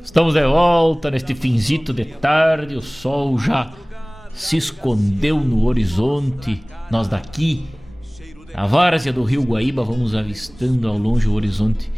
Estamos de volta neste finzito de tarde, o sol já se escondeu no horizonte. Nós daqui, a várzea do rio Guaíba, vamos avistando ao longe o horizonte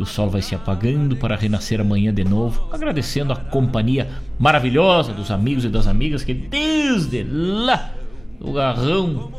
e o sol vai se apagando para renascer amanhã de novo, agradecendo a companhia maravilhosa dos amigos e das amigas que desde lá do garrão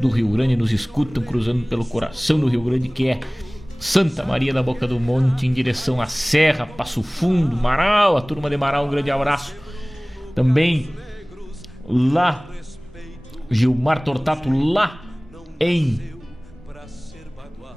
do Rio Grande nos escutam cruzando pelo coração do Rio Grande que é Santa Maria da Boca do Monte em direção à Serra, Passo Fundo, Marau, a turma de Marau, um grande abraço. Também lá Gilmar Tortato lá em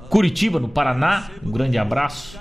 Curitiba, no Paraná, um grande abraço.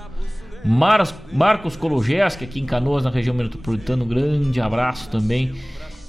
Mar Marcos Kologeski, aqui em Canoas, na região metropolitana, um grande abraço também.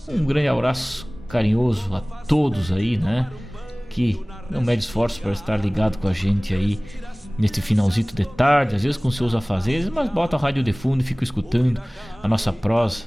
Um grande abraço carinhoso a todos aí, né? Que não mede esforço para estar ligado com a gente aí neste finalzinho de tarde, às vezes com seus afazeres, mas bota a rádio de fundo e fica escutando a nossa prosa.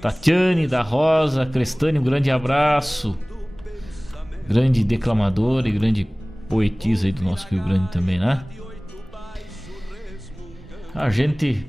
Tatiane da Rosa, Crestane, um grande abraço. Grande declamador e grande poetisa aí do nosso Rio Grande também, né? A gente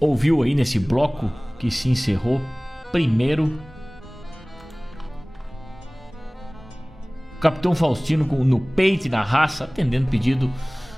ouviu aí nesse bloco que se encerrou primeiro Capitão Faustino com, no peito e na raça, atendendo pedido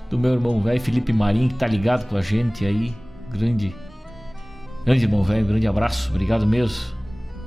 do meu irmão velho Felipe Marinho, que tá ligado com a gente aí. Grande, grande irmão velho, grande abraço, obrigado mesmo.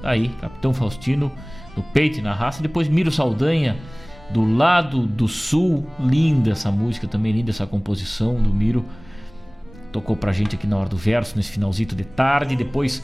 Tá aí, Capitão Faustino no peito e na raça. Depois Miro Saldanha, do lado do sul. Linda essa música também, linda essa composição do Miro. Tocou pra gente aqui na hora do verso, nesse finalzinho de tarde. Depois,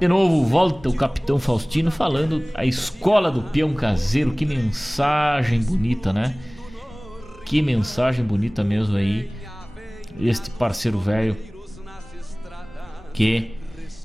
de novo, volta o Capitão Faustino falando a escola do peão caseiro. Que mensagem bonita, né? Que mensagem bonita mesmo aí. Este parceiro velho que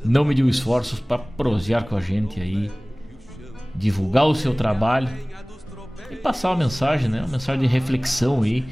não mediu esforços para prosear com a gente aí divulgar o seu trabalho e passar uma mensagem, né? Uma mensagem de reflexão aí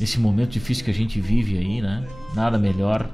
nesse momento difícil que a gente vive aí, né? Nada melhor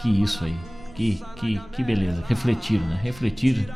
que isso aí. Que, que, que beleza. Refletir, né? Refletir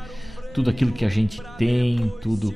tudo aquilo que a gente tem, tudo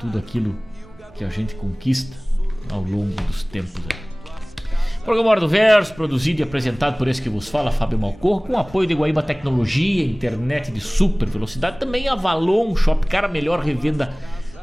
tudo aquilo que a gente conquista ao longo dos tempos. Aí. Programa Hora do Verso, produzido e apresentado por esse que vos fala, Fábio Malcor, com apoio de Guaíba Tecnologia, internet de super velocidade, também Avalon Shopcar, a melhor revenda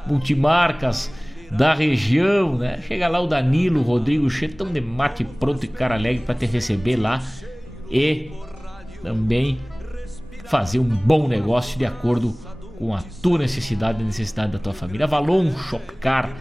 multimarcas da região, né? Chega lá o Danilo, o Rodrigo, chetão de mate pronto e cara alegre para te receber lá e também fazer um bom negócio de acordo com a tua necessidade e a necessidade da tua família. Avalon Shopcar,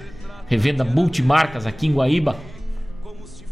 revenda multimarcas aqui em Guaíba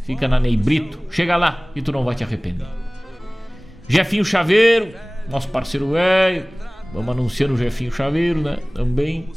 Fica na Ney Brito. Chega lá e tu não vai te arrepender. Jefinho Chaveiro, nosso parceiro velho. Vamos anunciando o Jefinho Chaveiro, né? Também.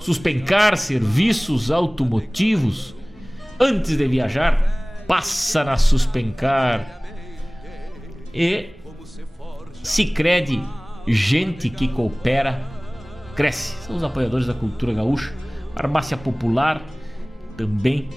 Suspencar serviços automotivos. Antes de viajar, passa na Suspencar. E Sicredi, gente que coopera, cresce. São os apoiadores da cultura gaúcha. Farmácia Popular também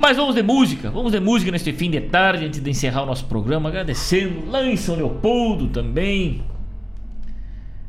mas vamos de música, vamos de música neste fim de tarde, antes de encerrar o nosso programa, agradecendo lá em São Leopoldo também.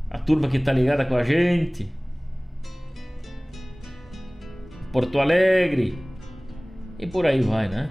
A turma que tá ligada com a gente. Porto Alegre. E por aí vai, né?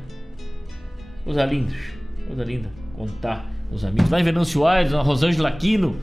Coisa linda, coisa linda contar os amigos. Lá em Venâncio Aires, a Rosângela Aquino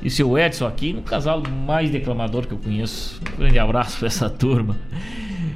e seu Edson aqui, um casal mais declamador que eu conheço. Um grande abraço pra essa turma.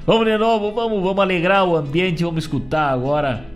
Vamos de novo, vamos, vamos alegrar o ambiente, vamos escutar agora.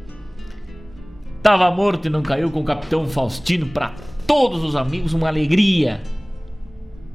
Tava morto e não caiu com o Capitão Faustino para todos os amigos, uma alegria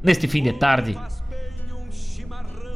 neste fim de tarde.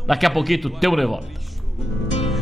Daqui a pouquinho teu de volta.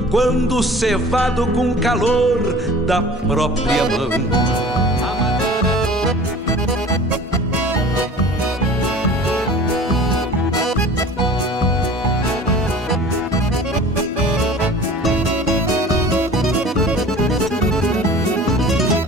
Quando cevado com calor da própria mão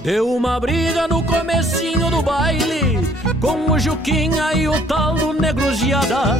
Deu uma briga no comecinho do baile Com o Juquinha e o tal do Negro Giada.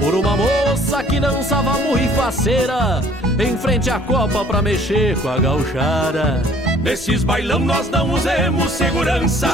Por uma moça que dançava muito faceira Em frente à copa pra mexer com a gauchada. Nesses bailão nós não usemos segurança.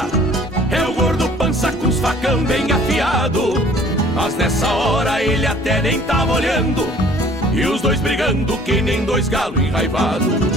É o gordo pança com os facão bem afiado. Mas nessa hora ele até nem tava olhando. E os dois brigando que nem dois galos enraivados.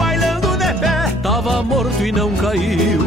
Tava morto e não caiu.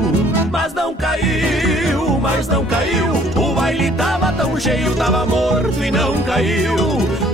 Mas não caiu, mas não caiu. O baile tava tão cheio, tava morto e não caiu.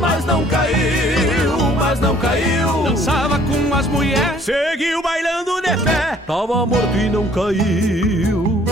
Mas não caiu, mas não caiu. Dançava com as mulheres, seguiu bailando de pé. Tava morto e não caiu.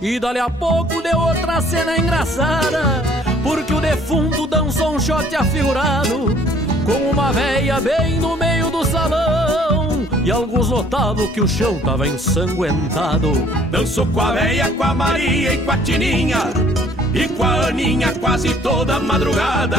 E dali a pouco deu outra cena engraçada Porque o defunto dançou um shot afigurado Com uma véia bem no meio do salão E alguns notavam que o chão tava ensanguentado Dançou com a véia, com a Maria e com a Tininha E com a Aninha quase toda madrugada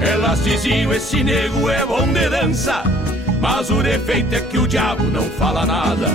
Elas diziam, esse nego é bom de dança mas o defeito é que o diabo não fala nada.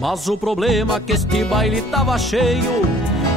Mas o problema é que este baile tava cheio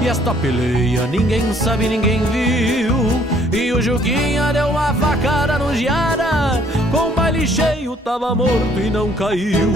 E esta peleia ninguém sabe, ninguém viu. E o Juquinha deu uma facada no Giara Com o baile cheio tava morto e não caiu.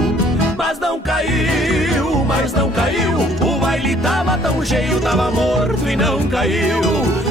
Mas não caiu, mas não caiu. O baile tava tão cheio, tava morto e não caiu.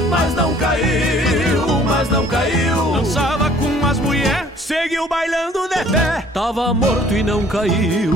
Mas não caiu, mas não caiu. Dançava com as mulheres, seguiu bailando de pé Tava morto e não caiu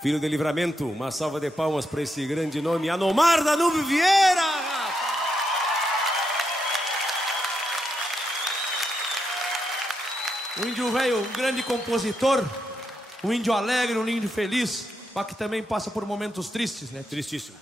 Filho de Livramento, uma salva de palmas para esse grande nome, Anomar Danúbio Vieira! O índio velho, um grande compositor, um índio alegre, um índio feliz, mas que também passa por momentos tristes, né? Tristíssimo.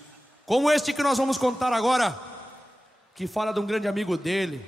Como este que nós vamos contar agora, que fala de um grande amigo dele,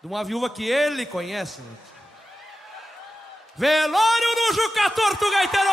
de uma viúva que ele conhece, né? Velório do Juca Torto Gaiteiro!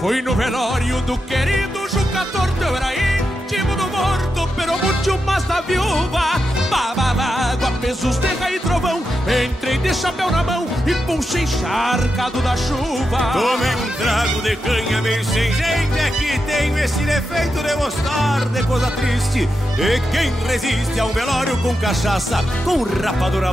Fui no velório do querido Juca Torto, eu era íntimo do morto, pero muito mais da viúva. Babava água, pesos de e trovão, entrei de chapéu na mão e puxei encharcado da chuva. Tomei um trago de canha bem sem gente, é que tenho esse defeito de gostar de coisa triste. E quem resiste a um velório com cachaça, com rapadura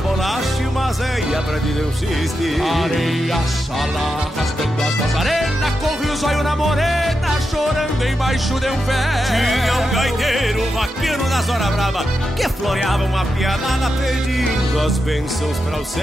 bolacha e uma zeia pra dizer um ciste. Areia, sala, rasgando as das arenas, corre o zóio na morena, chorando embaixo de um pé. Tinha um gaiteiro vaqueiro nas horas brava, que floreava uma pianada pedindo as bênçãos para o céu.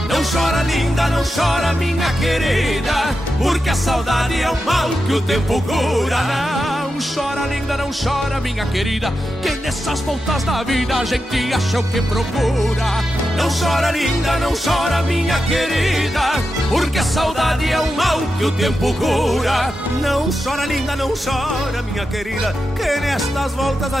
Não chora, linda, não chora, minha querida, porque a saudade é o mal que o tempo cura. Não chora, linda, não chora, minha querida, que nessas voltas da vida a gente acha o que procura. Não chora, linda, não chora, minha querida, porque a saudade é o mal que o tempo cura. Não chora, linda, não chora, minha querida, que nestas voltas da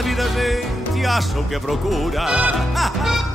vida a gente acha o que procura.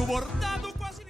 bordado quase.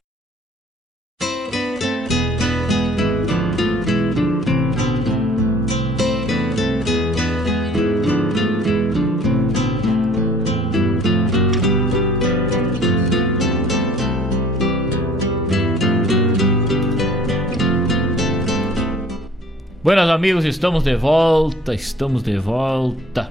Buenas amigos, estamos de volta, estamos de volta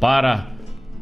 para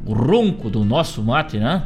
o ronco do nosso mate, né?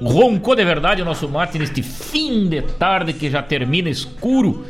Roncou de verdade o nosso mate neste fim de tarde que já termina escuro.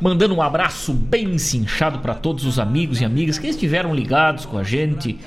Mandando um abraço bem cinchado para todos os amigos e amigas que estiveram ligados com a gente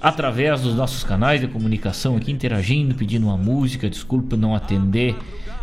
através dos nossos canais de comunicação aqui, interagindo, pedindo uma música. Desculpe não atender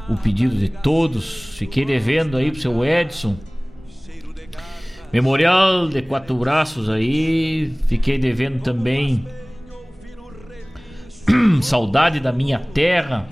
o pedido de todos. Fiquei devendo aí pro seu Edson. Memorial de Quatro Braços aí. Fiquei devendo também Saudade da Minha Terra,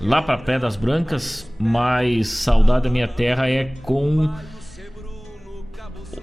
lá para Pedras Brancas, mas Saudade da Minha Terra é com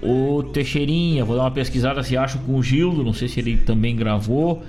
o Teixeirinha. Vou dar uma pesquisada se acho com o Gildo, não sei se ele também gravou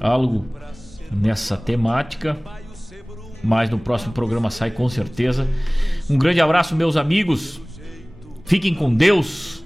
algo nessa temática. Mas no próximo programa sai com certeza. Um grande abraço, meus amigos. Fiquem com Deus.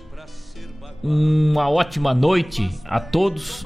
Uma ótima noite a todos.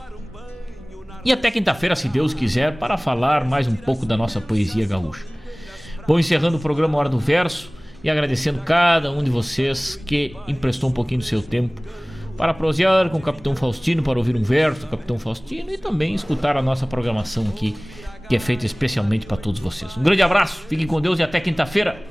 E até quinta-feira, se Deus quiser, para falar mais um pouco da nossa poesia gaúcha. Vou encerrando o programa Hora do Verso e agradecendo cada um de vocês que emprestou um pouquinho do seu tempo para prosear com o Capitão Faustino, para ouvir um verso do Capitão Faustino e também escutar a nossa programação aqui, que é feita especialmente para todos vocês. Um grande abraço, fiquem com Deus e até quinta-feira.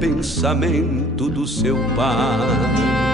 pensamento do seu pai.